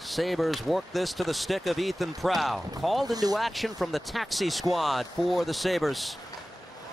Sabres work this to the stick of Ethan Prow. Called into action from the taxi squad for the Sabres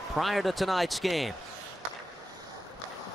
prior to tonight's game.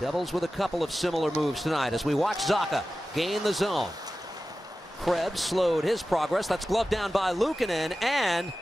Devils with a couple of similar moves tonight as we watch Zacha gain the zone. Krebs slowed his progress. That's gloved down by Luukkonen and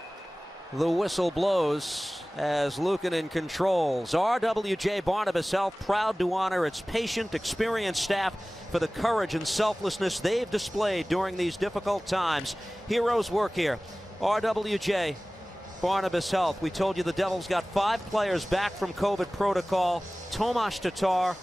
The whistle blows as Luukkonen controls. RWJ Barnabas Health proud to honor its patient, experienced staff for the courage and selflessness they've displayed during these difficult times. Heroes work here. RWJ Barnabas Health. We told you the Devils got five players back from COVID protocol. Tomas Tatar,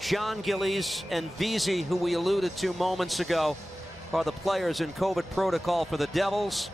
Jon Gillies, and Vesey, who we alluded to moments ago, are the players in COVID protocol for the Devils.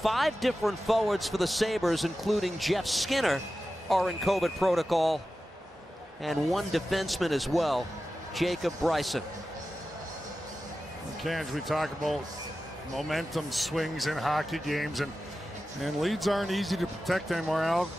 Five different forwards for the Sabres, including Jeff Skinner, are in COVID protocol. And one defenseman as well, Jacob Bryson. Cans, we talk about momentum swings in hockey games, and, and leads aren't easy to protect anymore, Al.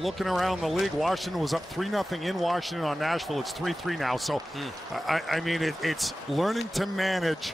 Looking around the league, Washington was up 3 0 in Washington on Nashville. It's 3 3 now. So, mm. I, I, mean, it, it's learning to manage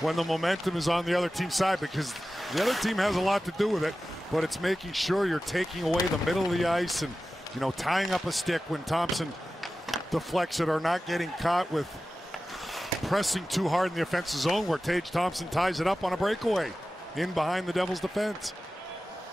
when the momentum is on the other team's side because the other team has a lot to do with it, but it's making sure you're taking away the middle of the ice and, you know, tying up a stick when Thompson deflects it or not getting caught with pressing too hard in the offensive zone where Tage Thompson ties it up on a breakaway in behind the Devils defense.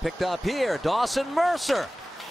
Picked up here, Dawson Mercer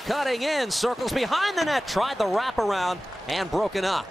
cutting in, circles behind the net, tried the wraparound and broken up.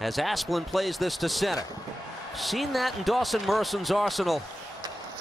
As Asplund plays this to center. Seen that in Dawson Mercer's arsenal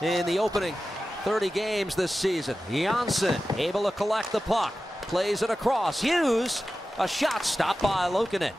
in the opening 30 games this season. Johnsson able to collect the puck. Plays it across. Hughes, a shot stopped by Luukkonen.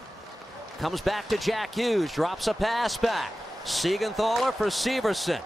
Comes back to Jack Hughes. Drops a pass back. Siegenthaler for Severson.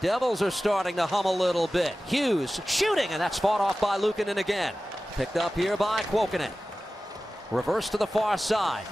Devils are starting to hum a little bit. Hughes shooting, and that's fought off by Luukkonen again. Picked up here by Kuokkanen. Reverse to the far side.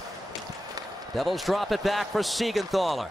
Devils drop it back for Siegenthaler.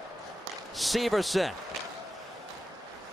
Severson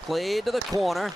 Played to the corner.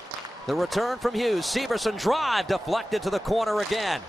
The return from Hughes. Severson drive deflected to the corner again.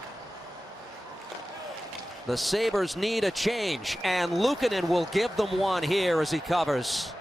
The Sabres need a change, and Luukkonen will give them one here as he covers.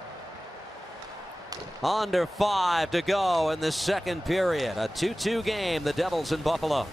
Under five to go in the second period. A 2-2 game, the Devils in Buffalo.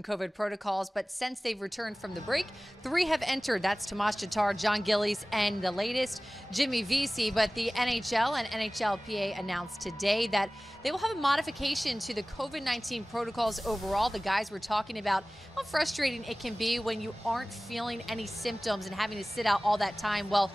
From COVID protocols, but since they've returned from the break, three have entered. That's Tomas Tatar, Jon Gillies, and the latest, Jimmy Vesey. But the NHL and NHLPA announced today that they will have a modification to the COVID 19 protocols overall. The guys were talking about how frustrating it can be when you aren't feeling any symptoms and having to sit out all that time. Well,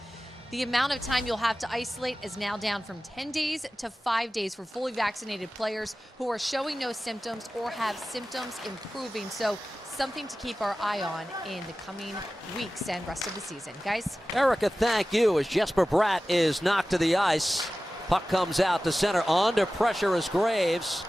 the amount of time you'll have to isolate is now down from 10 days to five days for fully vaccinated players who are showing no symptoms or have symptoms improving. So something to keep our eye on in the coming weeks and rest of the season. Guys? Erika, thank you. As Jesper Bratt is knocked to the ice. Puck comes out to center. Under pressure as Graves.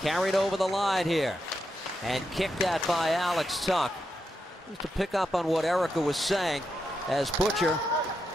Carried over the line here. And kicked at by Alex Tuch. Just to pick up on what Erika was saying as Butcher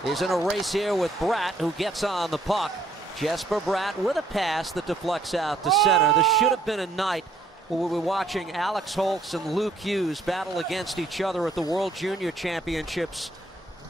is in a race here with Bratt, who gets on the puck. Jesper Bratt with a pass that deflects out to center. This should have been a night where we were watching Alex Holtz and Luke Hughes battle against each other at the World Junior Championships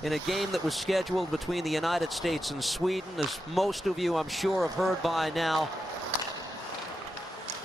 in a game that was scheduled between the United States and Sweden. As most of you, I'm sure, have heard by now,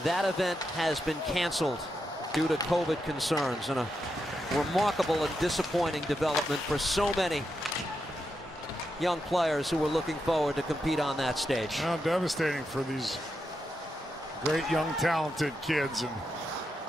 that event has been canceled due to COVID concerns and a remarkable and disappointing development for so many young players who were looking forward to compete on that stage. Well, devastating for these great young talented kids and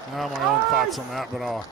I have my own thoughts on that but I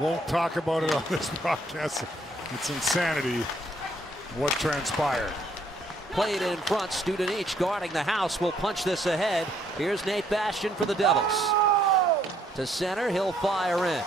won't talk about it on this broadcast. It's insanity what transpired. Played in front, Studenic guarding the house will punch this ahead. Here's Nate Bastian for the Devils. To center, he'll fire in.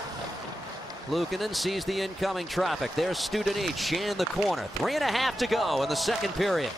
Luukkonen sees the incoming traffic. There's Studenic in the corner. Three and a half to go in the second period.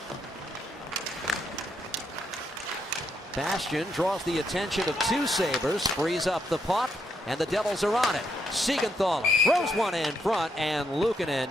Bastian draws the attention of two Sabres, frees up the puck, and the Devils are on it. Siegenthaler throws one in front, and Luukkonen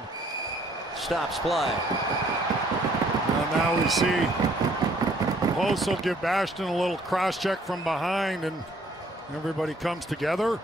stops play. Well, now we see will give Bastian a little cross check from behind, and everybody comes together.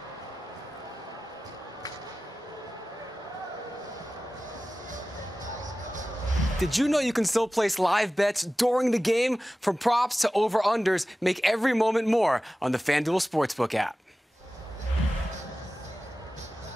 Did you know you can still place live bets during the game? From props to over-unders, make every moment more on the FanDuel Sportsbook app.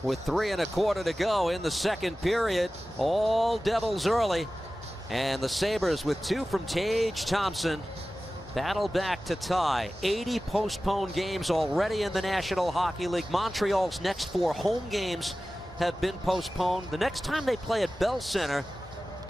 With three and a quarter to go in the second period, all Devils early. And the Sabres with two from Tage Thompson battle back to tie. 80 postponed games already in the National Hockey League. Montreal's next four home games have been postponed. The next time they play at Bell Center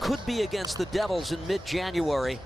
could be against the Devils in mid-January.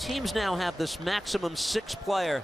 Teams now have this maximum six-player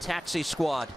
taxi squad,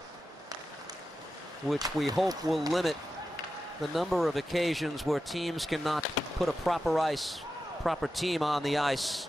which we hope will limit the number of occasions where teams cannot put a proper ice, proper team on the ice.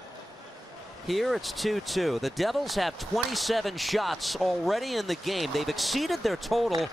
Here it's 2-2. The Devils have 27 shots already in the game. They've exceeded their total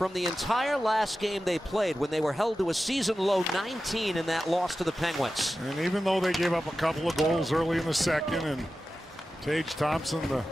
from the entire last game they played when they were held to a season low 19 in that loss to the Penguins. And even though they gave up a couple of goals early in the second and Tage Thompson, the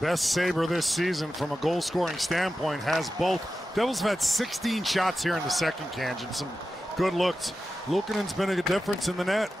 best Sabre this season from a goal scoring standpoint, has both. Devils have had 16 shots here in the second, Kanjan. Some good looks. Luukkonen's been a difference in the net.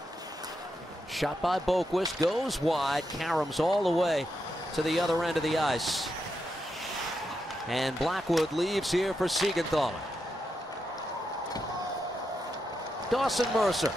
Shot by Boqvist goes wide. Karams all the way to the other end of the ice. And Blackwood leaves here for Siegenthaler. Dawson Mercer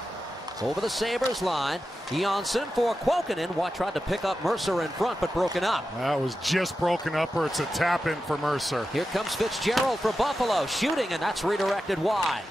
over the Sabres line. Johnsson for Kuokkanen. What tried to pick up Mercer in front, but broken up. That was just broken up, or it's a tap in for Mercer. Here comes Fitzgerald for Buffalo, shooting, and that's redirected wide.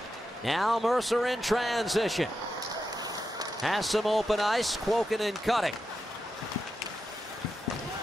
Now Mercer in transition. Has some open ice. Kuokkanen cutting.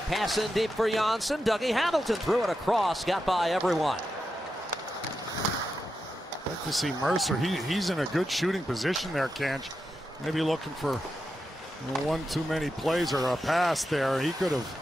Passing deep for Johnsson. Dougie Hamilton threw it across. Got by everyone. Like to see Mercer. He, he's in a good shooting position there, Canch. Maybe looking for one too many plays or a pass there. He could have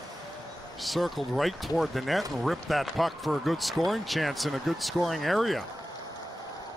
circled right toward the net and ripped that puck for a good scoring chance in a good scoring area.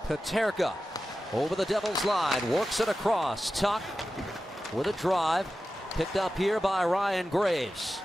Peterka over the Devils line, works it across. Tuch with a drive, picked up here by Ryan Graves.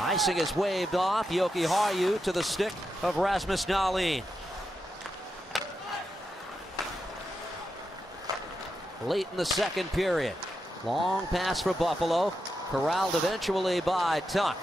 Icing is waved off. Jokiharju to the stick of Rasmus Dahlin. Late in the second period. Long pass for Buffalo. Corralled eventually by Tuch.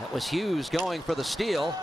That was Hughes going for the steal.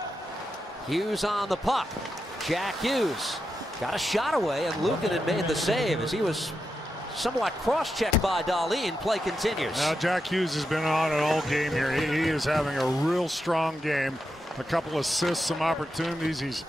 Hughes on the puck. Jack Hughes got a shot away, and Lukin had made the save as he was somewhat cross-checked by Dahlin. Play continues. Now Jack Hughes has been on it all game here. He, he is having a real strong game. A couple assists, some opportunities. He's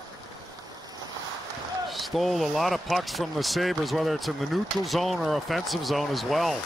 stole a lot of pucks from the Sabres, whether it's in the neutral zone or offensive zone as well.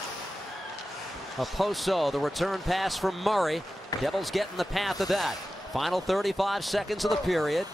Okposo, the return pass from Murray. Devils getting the path of that. Final 35 seconds of the period.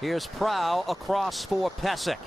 Here's Prow across for Pysyk.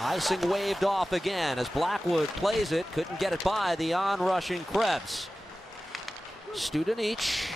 Icing waved off again as Blackwood plays it. Couldn't get it by the on-rushing Krebs. Studenic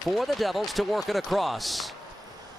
for the Devils to work it across.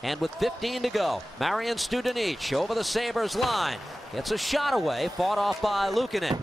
And with 15 to go, Marian Studenic over the Sabres line. Gets a shot away, fought off by Luukkonen.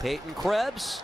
Peyton Krebs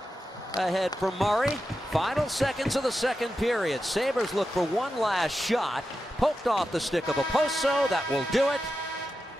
ahead from Murray. Final seconds of the second period. Sabres look for one last shot. Poked off the stick of Okposo. That will do it.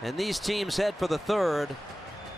And these teams head for the third,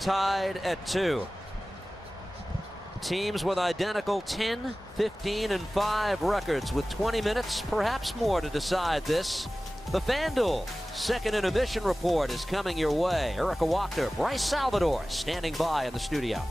tied at two. Teams with identical 10, 15, and 5 records with 20 minutes, perhaps more, to decide this. The FanDuel second intermission report is coming your way. Erika Wachter, Bryce Salvador standing by in the studio.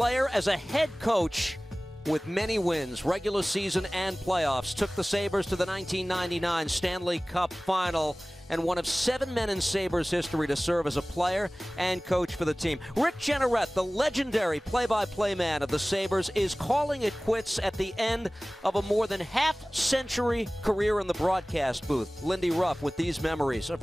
Player as a head coach with many wins, regular season and playoffs, took the Sabres to the 1999 Stanley Cup final and one of seven men in Sabres history to serve as a player and coach for the team. Rick Jeanneret, the legendary play-by-play man of the Sabres, is calling it quits at the end of a more than half-century career in the broadcast booth. Lindy Ruff with these memories of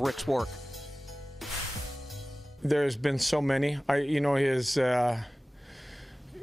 Rick's work. There's been so many. I, you know, his. Uh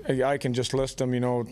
I can just list them, you know,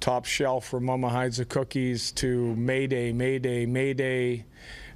top shelf from Mama Hides of Cookies to Mayday, Mayday, Mayday,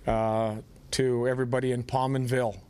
uh, to everybody in Pominville.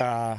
Uh,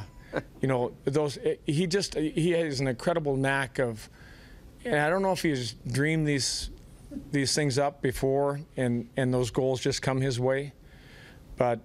you know, those, he just, he has an incredible knack of, and I don't know if he's dreamed these, these things up before and, and those goals just come his way, but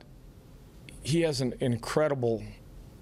he has an incredible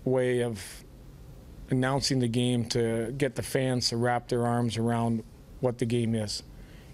way of announcing the game to get the fans to wrap their arms around what the game is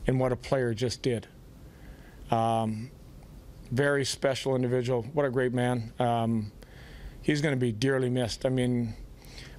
and what a player just did. Um, very special individual. What a great man. Um, he's going to be dearly missed. I mean,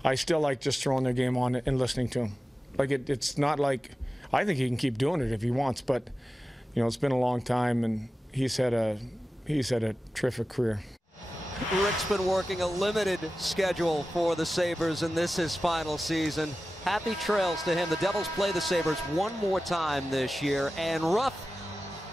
I still like just throwing the game on and listening to him. Like it, it's not like I think he can keep doing it if he wants, but you know it's been a long time and he's had a he's had a terrific career. Rick's been working a limited schedule for the Sabres, and this is final season. Happy trails to him. The Devils play the Sabres one more time this year, and Ruff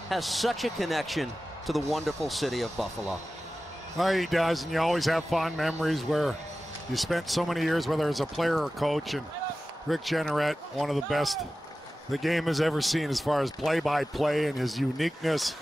has such a connection to the wonderful city of Buffalo. Oh, he does, and you always have fond memories where you spent so many years, whether as a player or coach, and Rick Jeanneret, one of the best the game has ever seen as far as play-by-play -play and his uniqueness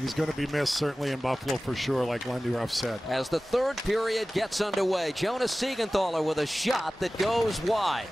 He's going to be missed certainly in Buffalo for sure, like Lindy Ruff said. As the third period gets underway, Jonas Siegenthaler with a shot that goes wide.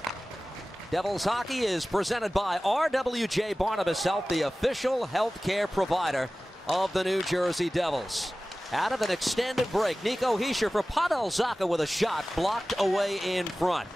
Devils hockey is presented by RWJ Barnabas Health, the official health care provider of the New Jersey Devils. Out of an extended break, Nico Hischier for Pavel Zacha with a shot blocked away in front.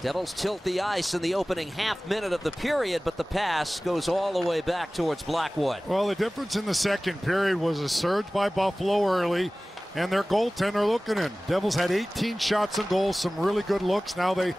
Devils tilt the ice in the opening half minute of the period, but the pass goes all the way back towards Blackwood. Well, the difference in the second period was a surge by Buffalo early, and their goaltender looking in. Devils had 18 shots and goals, some really good looks. Now they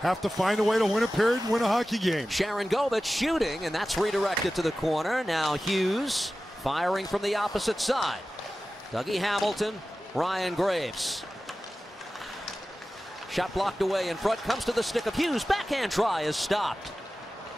have to find a way to win a period and win a hockey game. Sharangovich shooting, and that's redirected to the corner. Now Hughes firing from the opposite side. Dougie Hamilton, Ryan Graves. Shot blocked away in front, comes to the stick of Hughes. Backhand try is stopped.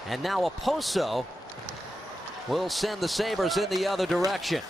And now Okposo will send the Sabres in the other direction.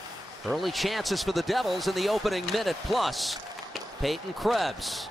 Early chances for the Devils in the opening minute plus. Peyton Krebs.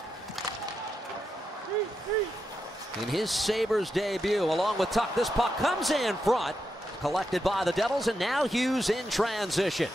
In his Sabres debut, along with Tuch, this puck comes in front. Collected by the Devils, and now Hughes in transition.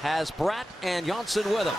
Has Bratt and Johnsson with him.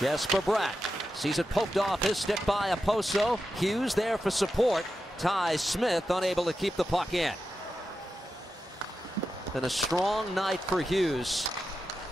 Jesper Bratt Sees it poked off his stick by Okposo. Hughes there for support. Ty Smith unable to keep the puck in. Been a strong night for Hughes.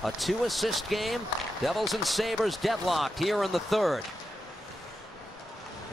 A two assist game. Devils and Sabres deadlocked here in the third.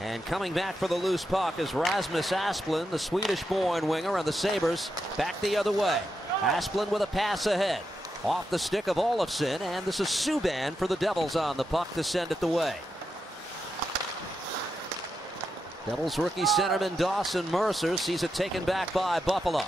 And coming back for the loose puck is Rasmus Asplund, the Swedish-born winger, and the Sabres back the other way. Asplund with a pass ahead. Off the stick of Olofsson, and this is Subban for the Devils on the puck to send it the way. Devils rookie centerman Dawson Mercer sees it taken back by Buffalo.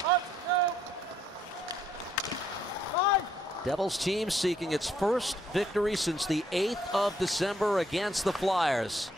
Devils team seeking its first victory since the 8th of December against the Flyers.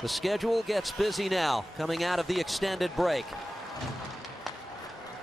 The schedule gets busy now coming out of the extended break.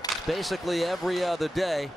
It's basically every other day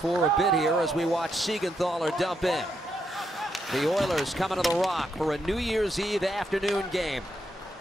for a bit here as we watch Siegenthaler dump in. The Oilers coming to the Rock for a New Year's Eve afternoon game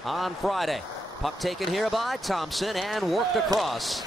on Friday. Puck taken here by Thompson and worked across.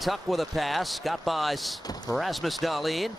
Tuch with a pass, got by Rasmus Dahlin.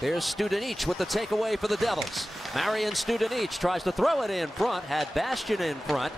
There's Studenic with the takeaway for the Devils. Marian Studenic tries to throw it in front, had Bastian in front.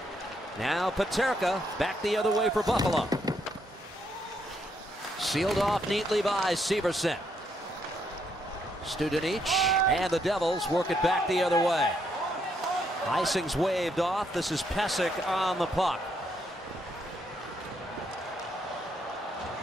Now Peterka back the other way for Buffalo. Sealed off neatly by Severson. Studenic and the Devils work it back the other way. Icing's waved off. This is Pysyk on the puck.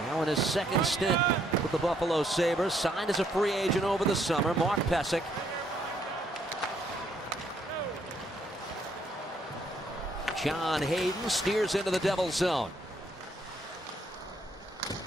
Now in his second stint with the Buffalo Sabres, signed as a free agent over the summer, Mark Pysyk. John Hayden steers into the Devils zone.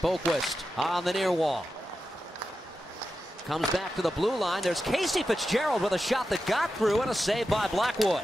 Boqvist on the near wall. Comes back to the blue line. There's Casey Fitzgerald with a shot that got through and a save by Blackwood.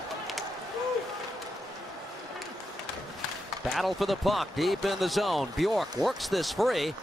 Battle for the puck deep in the zone. Bjork works this free.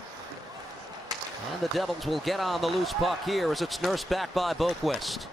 And the Devils will get on the loose puck here as it's nursed back by Boqvist.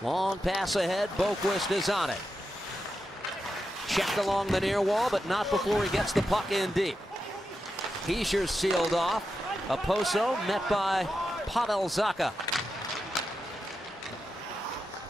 Long pass ahead. Boqvist is on it. Checked along the near wall, but not before he gets the puck in deep. Hischier's sealed off. Okposo met by Pavel Zacha.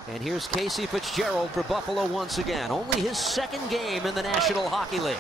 And here's Casey Fitzgerald for Buffalo once again. Only his second game in the National Hockey League.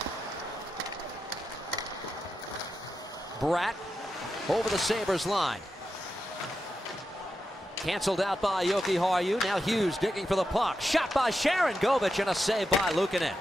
Bratt over the Sabres line. Canceled out by Jokiharju. Now Hughes digging for the puck. Shot by Sharangovich and a save by Luukkonen.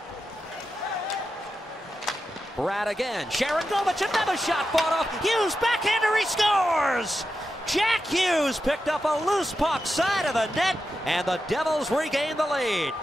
Bratt again. Sharangovich, another shot fought off. Hughes backhander, he scores! Jack Hughes picked up a loose puck side of the net, and the Devils regain the lead.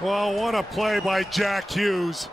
Well, what a play by Jack Hughes.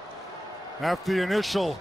After the initial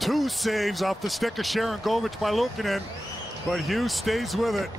two saves off the stick of Sharangovich by Luukkonen, but Hughes stays with it.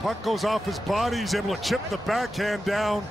Puck goes off his body. He's able to chip the backhand down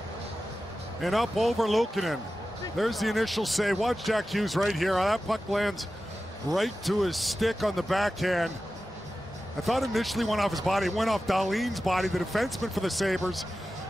and up over Luukkonen. There's the initial save. Watch Jack Hughes right here. That puck lands right to his stick on the backhand. I thought initially went off his body. It went off Dahlin's body, the defenseman for the Sabres.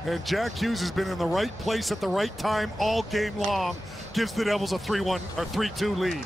And Jack Hughes has been in the right place at the right time all game long. Gives the Devils a 3-1 or 3-2 lead.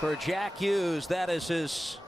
For Jack Hughes, that is his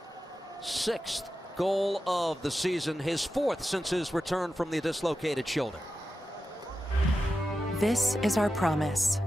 sixth goal of the season, his fourth since his return from the dislocated shoulder. This is our promise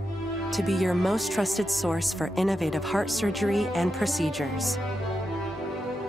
to be your most trusted source for innovative heart surgery and procedures.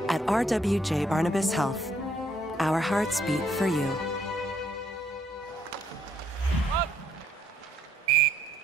At RWJ Barnabas Health, our hearts beat for you.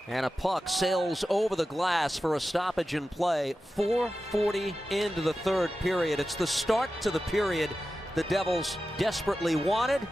And a puck sails over the glass for a stoppage in play. 4.40 into the third period. It's the start to the period the Devils desperately wanted.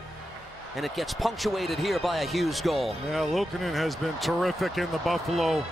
And it gets punctuated here by a Hughes goal. Yeah, Luukkonen has been terrific in the Buffalo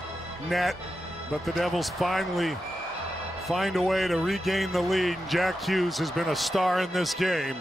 net, but the Devils finally find a way to regain the lead. And Jack Hughes has been a star in this game.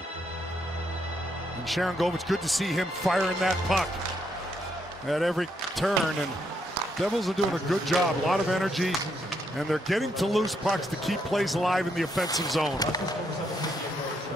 And Sharangovich, good to see him firing that puck at every turn. And Devils are doing a good job, a lot of energy, and they're getting to loose pucks to keep plays alive in the offensive zone.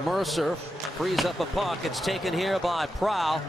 Mercer frees up a puck. It's taken here by Prow.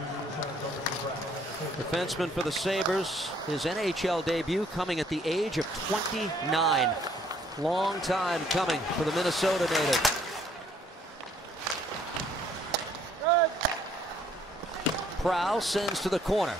Defenseman for the Sabres, his NHL debut coming at the age of 29. Long time coming for the Minnesota native. Prow sends to the corner.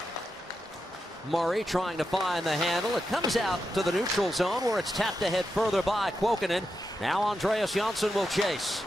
Murray trying to find the handle. It comes out to the neutral zone where it's tapped ahead further by Kuokkanen. Now Andreas Johnsson will chase.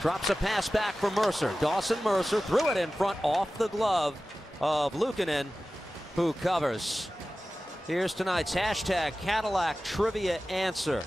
Drops a pass back for Mercer. Dawson Mercer threw it in front off the glove of Luukkonen, who covers. Here's tonight's hashtag Cadillac Trivia answer.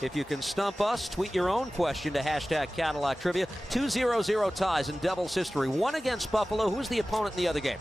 If you can stump us, tweet your own question to hashtag Cadillac Trivia. 2-0-0 ties in Devils history. One against Buffalo. Who's the opponent in the other game?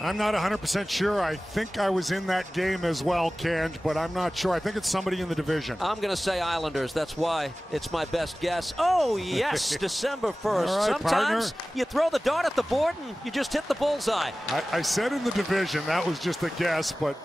I'm not 100% sure. I think I was in that game as well, Kanj, but I'm not sure. I think it's somebody in the division. I'm going to say Islanders. That's why it's my best guess. Oh, yes, December 1st. Right, Sometimes partner. you throw the dart at the board and you just hit the bullseye. I, I said in the division. That was just a guess, but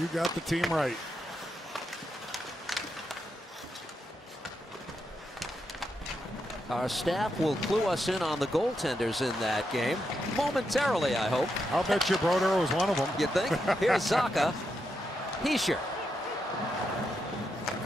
you got the team right. Our staff will clue us in on the goaltenders in that game. Momentarily, I hope. I'll bet you Brodeur was one of them. You think? Here's Zacha. Hischier.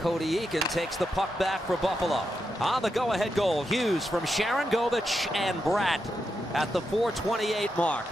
Cody Eakin takes the puck back for Buffalo. On the go-ahead goal, Hughes from Sharangovich and Bratt at the 428 mark.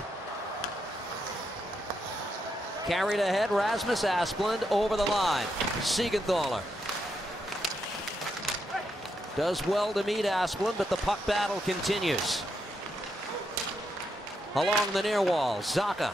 Carried ahead, Rasmus Asplund over the line. Siegenthaler does well to meet Asplund, but the puck battle continues. Along the near wall, Zacha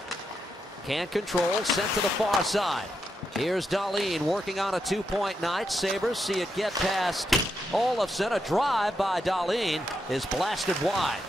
can't control, sent to the far side. Here's Dahlin working on a two-point night. Sabres see it get past Olofsson. A drive by Dahlin is blasted wide.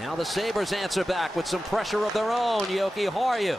Now the Sabres answer back with some pressure of their own. Jokiharju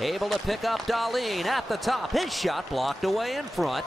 able to pick up Dahlin at the top. His shot blocked away in front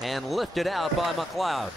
and lifted out by McLeod.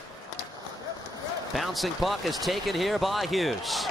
Bouncing puck is taken here by Hughes.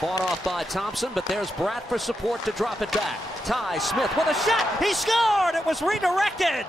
Fought off by Thompson, but there's Bratt for support to drop it back. Ty Smith with a shot. He scored. It was redirected.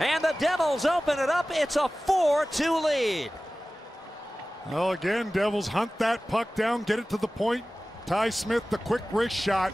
And the Devils open it up. It's a 4-2 lead. Well, again, Devils hunt that puck down, get it to the point. Ty Smith, the quick wrist shot.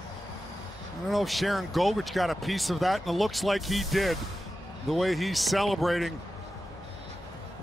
I don't know if Sharangovich got a piece of that, and it looks like he did. The way he's celebrating.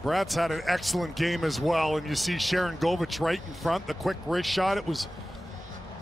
Bratt's had an excellent game as well, and you see Sharangovich right in front, the quick wrist shot. It was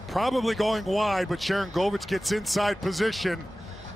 Probably going wide, but Sharangovich gets inside position,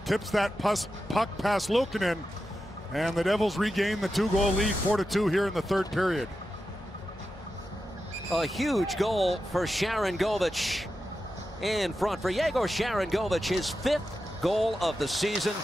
tips that puck past Luukkonen, and the Devils regain the two-goal lead, 4-2 here in the third period. A huge goal for Sharangovich in front for Yegor Sharangovich, his fifth goal of the season.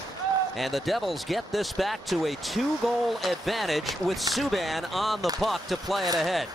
And the Devils get this back to a two-goal advantage with Subban on the puck to play it ahead.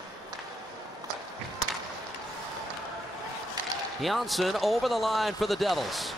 Johnsson over the line for the Devils.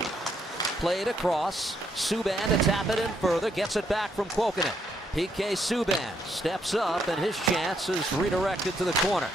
Played across. Subban to tap it in further. Gets it back from Kuokkanen. PK Subban steps up and his chance is redirected to the corner.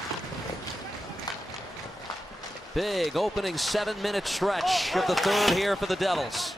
Big opening seven minute stretch of the third here for the Devils.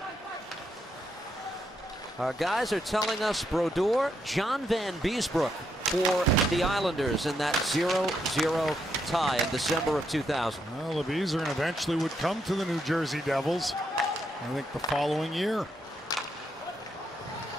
Our guys are telling us Brodeur, John Vanbiesbrouck for the Islanders in that 0-0 tie in December of 2000. Well, Lebezier eventually would come to the New Jersey Devils, I think the following year.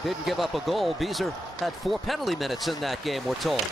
Didn't give up a goal. Beezer had four penalty minutes in that game, we're told.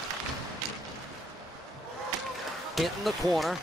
Hit in the corner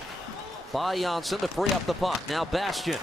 by Johnsson to free up the puck. Now Bastian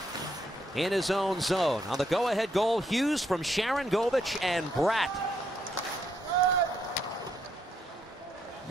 in his own zone. On the go-ahead goal, Hughes from Sharangovich and Bratt.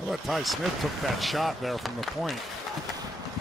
Well, Ty Smith took that shot there from the point.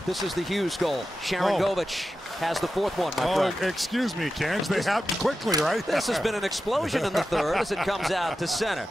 This is the Hughes goal. Sharangovich oh. has the fourth one, my oh, friend. excuse me, Cans. They happen quickly, right? this has been an explosion in the third as it comes out to center.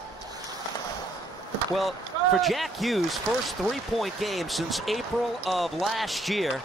Well, for Jack Hughes, first three-point game since April of last year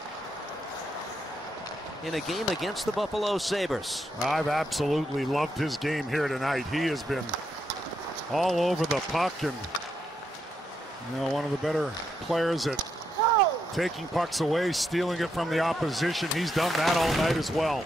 in a game against the Buffalo Sabres. I've absolutely loved his game here tonight. He has been all over the puck and you know one of the better players at taking pucks away, stealing it from the opposition. He's done that all night as well.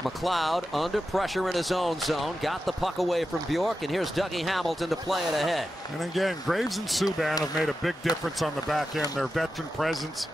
McLeod under pressure in his own zone. Got the puck away from Bjork, and here's Dougie Hamilton to play it ahead. And again, Graves and Subban have made a big difference on the back end. Their veteran presence,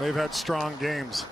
they've had strong games.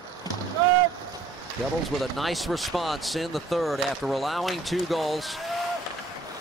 Devils with a nice response in the third after allowing two goals.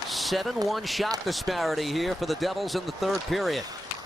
7-1 shot disparity here for the Devils in the third period.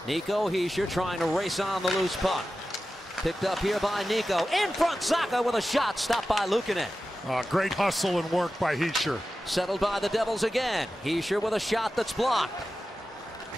Nico Hischier trying to race on the loose puck. Picked up here by Nico. In front, Zacha with a shot stopped by Luukkonen. Uh, great hustle and work by Hischier. Settled by the Devils again. Hischier with a shot that's blocked.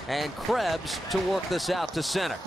And Krebs to work this out to center.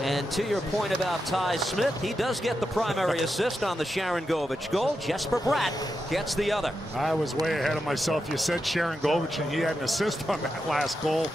And to your point about Ty Smith, he does get the primary assist on the Sharangovich goal. Jesper Bratt gets the other. I was way ahead of myself. You said Sharangovich, and he had an assist on that last goal.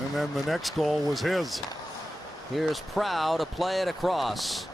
And then the next goal was his. Here's Prow to play it across.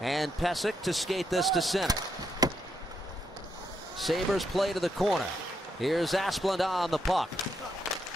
And Pysyk to skate this to center. Sabres play to the corner. Here's Asplund on the puck.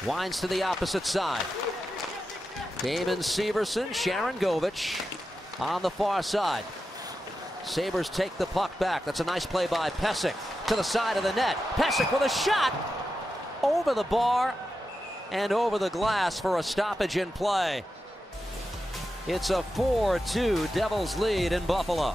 Winds to the opposite side. Damon Severson, Sharangovich on the far side. Sabres take the puck back. That's a nice play by Pysyk to the side of the net. Pysyk with a shot over the bar and over the glass for a stoppage in play. It's a 4-2 Devils lead in Buffalo.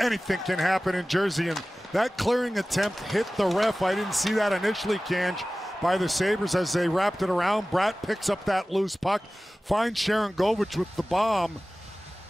Anything can happen in Jersey, and that clearing attempt hit the ref. I didn't see that initially, Canch, by the Sabres as they wrapped it around. Bratt picks up that loose puck, finds Sharangovich with the bomb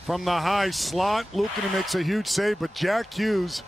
from the high slot. Luukkonen makes a huge save, but Jack Hughes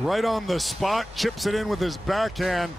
right on the spot, chips it in with his backhand.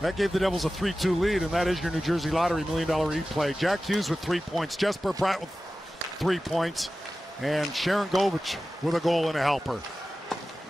That gave the Devils a 3-2 lead, and that is your New Jersey Lottery Million Dollar replay. Jack Hughes with three points, Jesper Bratt with three points, and Sharangovich with a goal and a helper.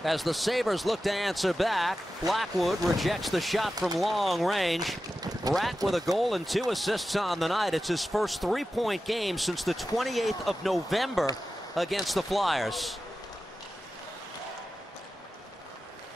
As the Sabres look to answer back, Blackwood rejects the shot from long range. Bratt with a goal and two assists on the night. It's his first three-point game since the 28th of November against the Flyers.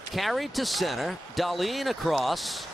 Carried to center, Dahlin across.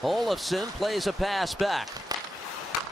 Olofsson plays a pass back.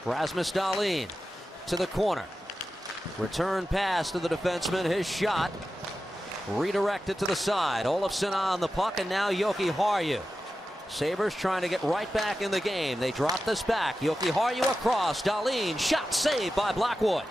Rasmus Dahlin to the corner. Return pass to the defenseman. His shot redirected to the side. Olofsson on the puck, and now Jokiharju. Sabres trying to get right back in the game. They drop this back. Jokiharju across. Dahlin shot saved by Blackwood.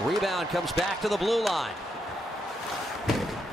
Rebound comes back to the blue line.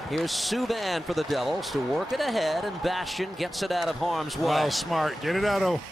Here's Subban for the Devils to work it ahead, and Bastian gets it out of harm's way. Wow, smart. Get it out of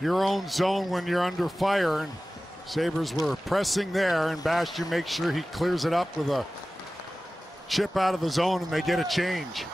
your own zone when you're under fire. And Sabres were pressing there, and Bastian makes sure he clears it up with a chip out of the zone, and they get a change.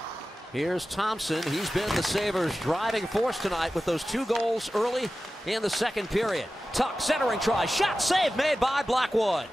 Here's Thompson. He's been the Sabres' driving force tonight with those two goals early in the second period. Tuch centering try. Shot save made by Blackwood.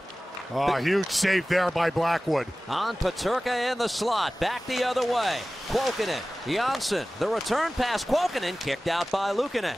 Oh, huge save there by Blackwood. On Peterka in the slot. Back the other way. Kuokkanen. Johnsson. The return pass. Kuokkanen kicked out by Luukkonen.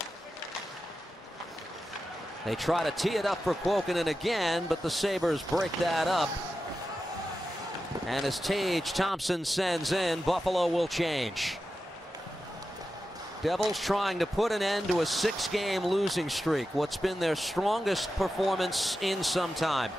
They try to tee it up for Kuokkanen again, but the Sabres break that up. And as Tage Thompson sends in, Buffalo will change. Devils trying to put an end to a six game losing streak, what's been their strongest performance in some time.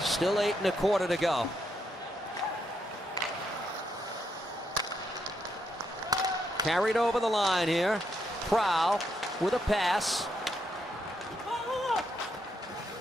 Still eight and a quarter to go. Carried over the line here. Prow with a pass.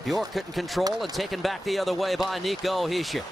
Bjork couldn't control and taken back the other way by Nico Hischier.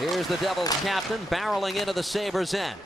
Here's the Devils captain barreling into the Sabres end.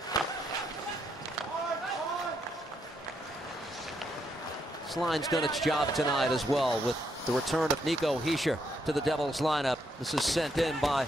Line's done its job tonight as well with the return of Nico Hischier to the Devils lineup. This is sent in by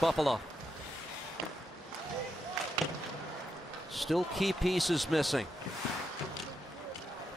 Buffalo. Still key pieces missing.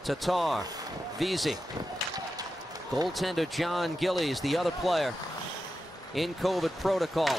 Tatar, Vesey. Goaltender Jon Gillies, the other player in COVID protocol.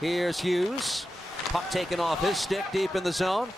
Here's Hughes. Puck taken off his stick deep in the zone.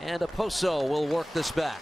And Okposo will work this back.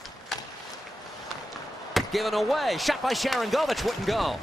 Given away. Shot by Sharangovich. wouldn't go.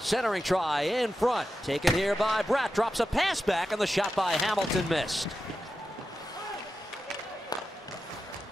Centering try in front. Taken here by Bratt. Drops a pass back and the shot by Hamilton missed.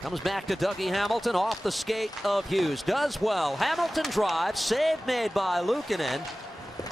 Comes back to Dougie Hamilton off the skate of Hughes. Does well. Hamilton drives. Save made by Luukkonen.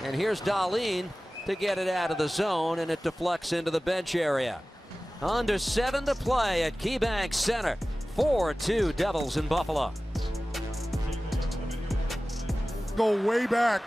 And here's Dahlin to get it out of the zone, and it deflects into the bench area. Under seven to play at KeyBank Center. 4-2 Devils in Buffalo. Go way back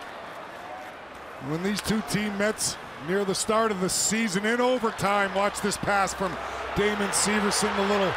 when these two team met near the start of the season in overtime. Watch this pass from Damon Severson, the little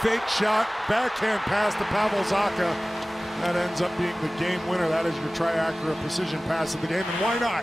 fake shot, backhand pass to Pavel Zacha. That ends up being the game winner. That is your triaccurate precision pass of the game, and why not?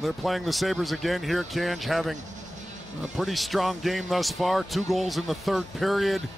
They're playing the Sabres again here. Cange having a pretty strong game thus far. Two goals in the third period.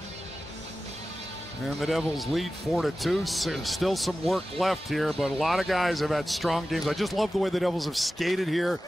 And the Devils lead four to two. Still some work left here, but a lot of guys have had strong games. I just love the way the Devils have skated here,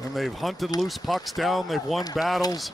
and they've hunted loose pucks down. They've won battles,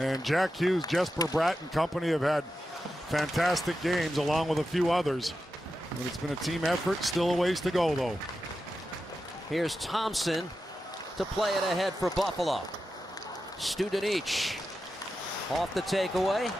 and Jack Hughes, Jesper Bratt, and company have had fantastic games, along with a few others. But it's been a team effort. Still a ways to go, though. Here's Thompson to play it ahead for Buffalo. Studenic off the takeaway.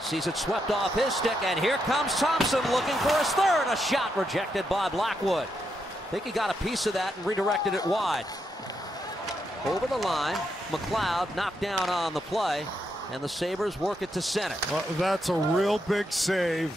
Sees it swept off his stick, and here comes Thompson looking for his third. A shot rejected by Blackwood. I think he got a piece of that and redirected it wide. Over the line, McLeod knocked down on the play, and the Sabres work it to center. Well, that's a real big save.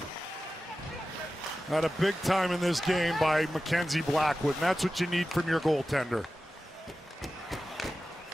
At a big time in this game by Mackenzie Blackwood, and that's what you need from your goaltender.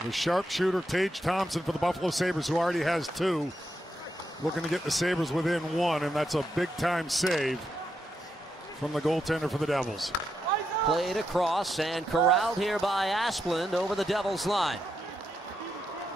The sharpshooter Tage Thompson for the Buffalo Sabres, who already has two, looking to get the Sabres within one, and that's a big time save from the goaltender for the Devils. Played across and corralled here by Asplund over the Devils line.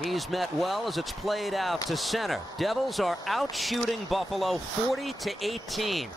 He's met well as it's played out to center. Devils are out shooting Buffalo 40 to 18.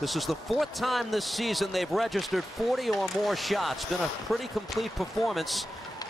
This is the fourth time this season they've registered 40 or more shots. Been a pretty complete performance,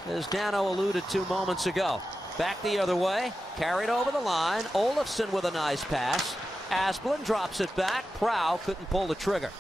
as Dano alluded to moments ago. Back the other way, carried over the line. Olofsson with a nice pass. Asplund drops it back. Prow couldn't pull the trigger.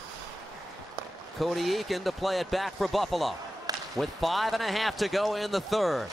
Cody Eakin to play it back for Buffalo. With five and a half to go in the third.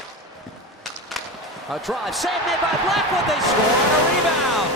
A drive, saved made by Blackwood. They score on a rebound.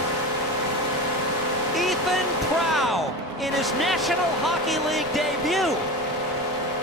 Ethan Prow in his National Hockey League debut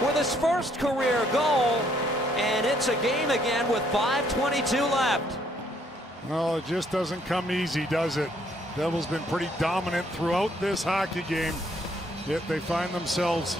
with his first career goal. And it's a game again with 5.22 left. Well, it just doesn't come easy, does it? Devils been pretty dominant throughout this hockey game, yet they find themselves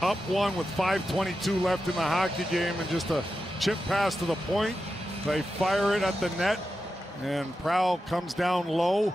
up one with 5.22 left in the hockey game and just a chip pass to the point. They fire it at the net, and Prow comes down low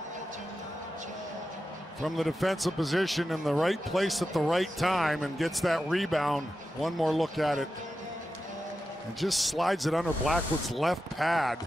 from the defensive position in the right place at the right time and gets that rebound. One more look at it. And just slides it under Blackwood's left pad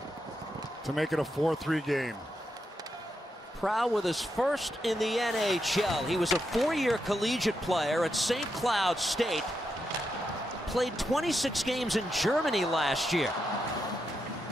to make it a 4-3 game. Prow with his first in the NHL. He was a four-year collegiate player at St. Cloud State. Played 26 games in Germany last year.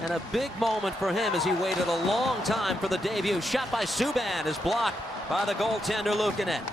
And a big moment for him as he waited a long time for the debut. Shot by Subban is blocked by the goaltender Luukkonen.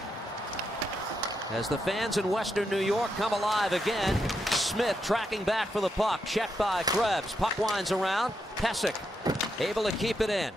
As the fans in Western New York come alive again, Smith tracking back for the puck. Checked by Krebs. Puck winds around. Pysyk able to keep it in.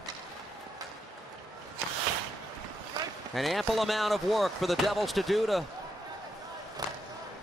An ample amount of work for the Devils to do to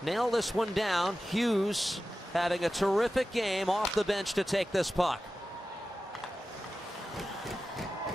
nail this one down. Hughes having a terrific game off the bench to take this puck.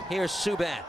Here's Subban.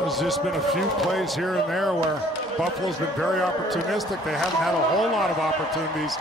There's just been a few plays here and there where Buffalo's been very opportunistic. They haven't had a whole lot of opportunities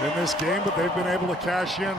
in this game, but they've been able to cash in.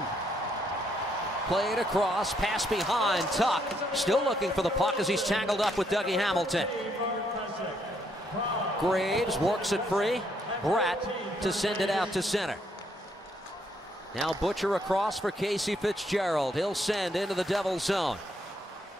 Played across, pass behind, Tuch Still looking for the puck as he's tangled up with Dougie Hamilton. Graves works it free. Bratt to send it out to center. Now Butcher across for Casey Fitzgerald. He'll send into the Devils zone.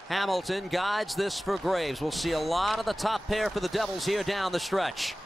Hamilton guides this for Graves. We'll see a lot of the top pair for the Devils here down the stretch.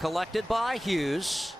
Collected by Hughes.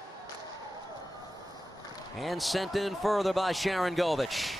And sent in further by Sharangovich.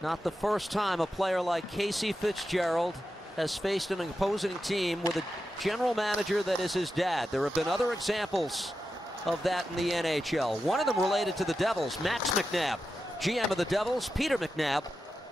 Not the first time a player like Casey Fitzgerald has faced an opposing team with a general manager that is his dad. There have been other examples of that in the NHL. One of them related to the Devils, Max McNab, GM of the Devils, Peter McNab,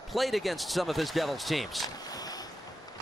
played against some of his Devils teams.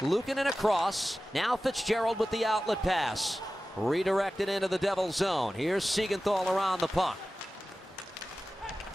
Luukkonen across. Now Fitzgerald with the outlet pass. Redirected into the Devils zone. Here's Siegenthaler around the puck.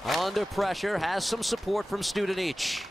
Under pressure, has some support from Studenic.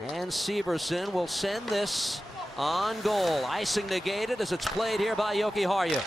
And Severson will send this on goal. Icing negated as it's played here by Jokiharju.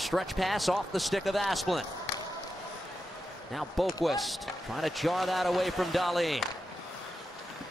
Stretch pass off the stick of Asplund. Now Boqvist trying to jar that away from Dahlin.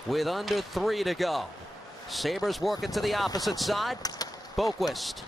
With under three to go. Sabres working to the opposite side. Boqvist.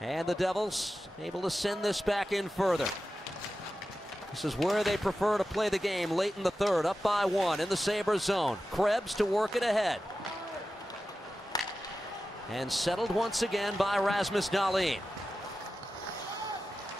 And the Devils able to send this back in further. This is where they prefer to play the game late in the third, up by one in the Sabres zone. Krebs to work it ahead. And settled once again by Rasmus Dahlin.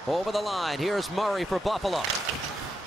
Over the line, here's Murray for Buffalo.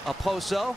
Okposo.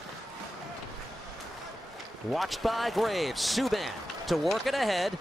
Watched by Graves. Subban to work it ahead.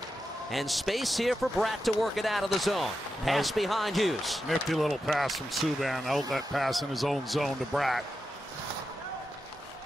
And space here for Bratt to work it out of the zone. Pass behind Hughes. Nifty little pass from Subban. Outlet pass in his own zone to Bratt.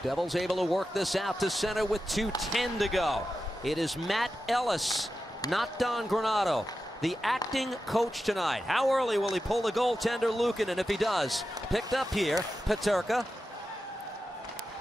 Devils able to work this out to center with 2.10 to go. It is Matt Ellis, not Don Granato, the acting coach tonight. How early will he pull the goaltender Lukin? And if he does, picked up here, Peterka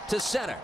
to center.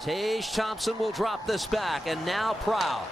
Tage Thompson will drop this back, and now Prow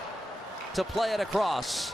to play it across.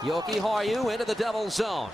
Jokiharju into the Devils zone.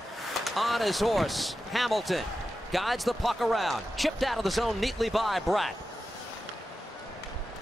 On his horse, Hamilton guides the puck around. Chipped out of the zone neatly by Bratt.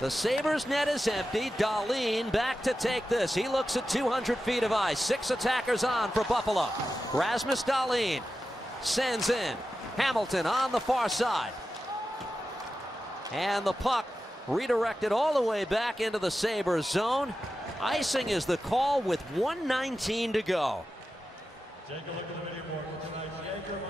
The Sabres net is empty. Dahlin back to take this. He looks at 200 feet of ice. Six attackers on for Buffalo. Rasmus Dahlin sends in. Hamilton on the far side. And the puck redirected all the way back into the Sabres zone. Icing is the call with 119 to go.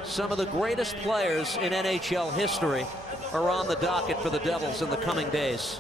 Some of the greatest players in NHL history are on the docket for the Devils in the coming days.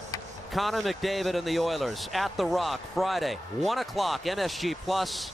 Connor McDavid and the Oilers at the Rock Friday, 1 o'clock, MSG Plus.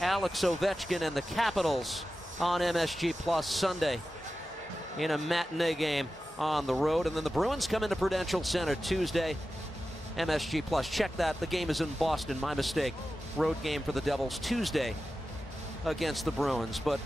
Alex Ovechkin and the Capitals on MSG Plus Sunday in a matinee game on the road. And then the Bruins come into Prudential Center Tuesday. MSG Plus. Check that. The game is in Boston. My mistake. Road game for the Devils Tuesday against the Bruins. But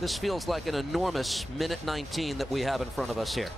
this feels like an enormous minute 19 that we have in front of us here.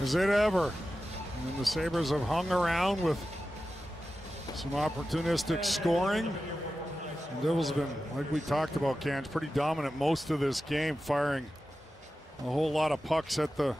Is it ever? And the Sabres have hung around with some opportunistic scoring. The Devils have been, like we talked about, Cans, pretty dominant most of this game, firing a whole lot of pucks at the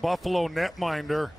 Buffalo netminder.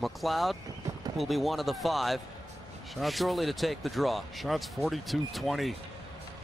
McLeod will be one of the five. Shots, surely to take the draw. Shots 42-20.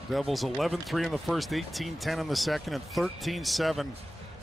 Devils 11-3 in the first, 18-10 in the second, and 13-7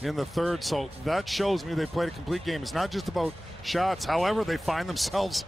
in the third. So that shows me they played a complete game. It's not just about shots. However, they find themselves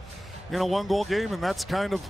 in a one-goal game, and that's kind of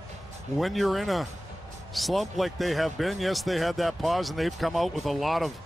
when you're in a slump like they have been. Yes, they had that pause, and they've come out with a lot of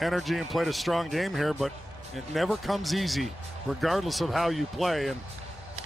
energy and played a strong game here, but it never comes easy, regardless of how you play. And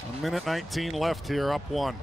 a minute 19 left here, up one.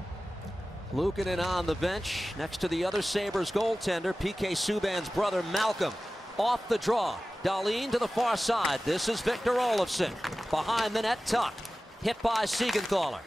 Luukkonen on the bench next to the other Sabres goaltender, PK Subban's brother Malcolm. Off the draw. Dahlin to the far side. This is Victor Olofsson. Behind the net, Tuch. Hit by Siegenthaler.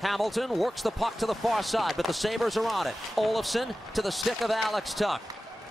Hamilton works the puck to the far side, but the Sabres are on it. Olofsson to the stick of Alex Tuch.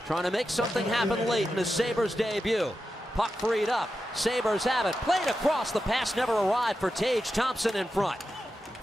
Trying to make something happen late in the Sabres debut. Puck freed up. Sabres have it. Played across. The pass never arrived for Tage Thompson in front.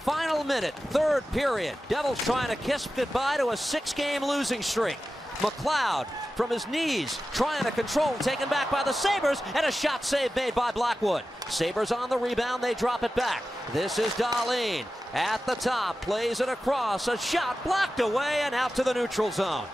Final minute, third period. Devils trying to kiss goodbye to a six-game losing streak. McLeod from his knees trying to control, taken back by the Sabres, and a shot save made by Blackwood. Sabres on the rebound, they drop it back. This is Dahlin at the top, plays it across, a shot blocked away and out to the neutral zone.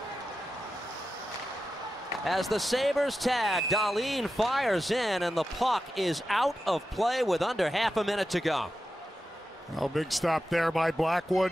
As the Sabres tag, Dahlin fires in, and the puck is out of play with under half a minute to go. Well, big stop there by Blackwood.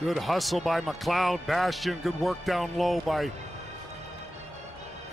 Good hustle by McLeod. Bastian, good work down low by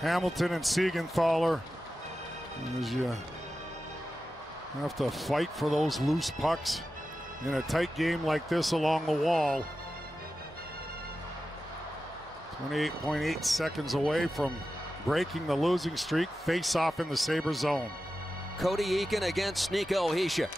Hamilton and Siegenthaler. As you have to fight for those loose pucks in a tight game like this along the wall. 28.8 seconds away from breaking the losing streak. Face off in the Sabre zone. Cody Eakin against Nico Hischier.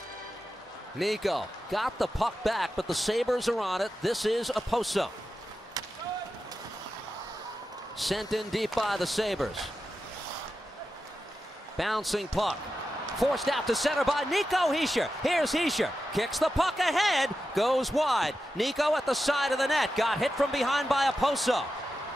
Nico got the puck back, but the Sabres are on it. This is Okposo. Sent in deep by the Sabres. Bouncing puck. Forced out to center by Nico Hischier. Here's Hischier. Kicks the puck ahead. Goes wide. Nico at the side of the net. Got hit from behind by Okposo.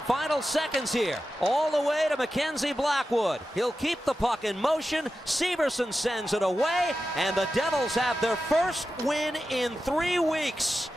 Final seconds here. All the way to Mackenzie Blackwood. He'll keep the puck in motion. Severson sends it away. And the Devils have their first win in three weeks.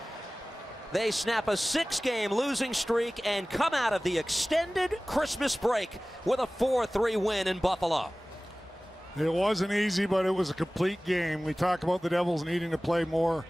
They snap a six-game losing streak and come out of the extended Christmas break with a 4-3 win in Buffalo. It wasn't easy, but it was a complete game. We talk about the Devils needing to play more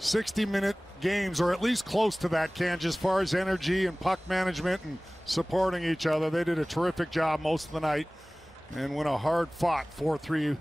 60-minute games, or at least close to that, Can, as far as energy and puck management and supporting each other. They did a terrific job most of the night and win a hard-fought 4-3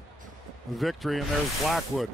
victory, and there's Blackwood.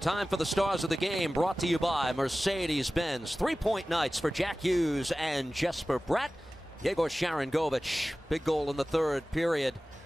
Time for the stars of the game, brought to you by Mercedes-Benz. Three-point nights for Jack Hughes and Jesper Bratt. Yegor Sharangovich, big goal in the third period.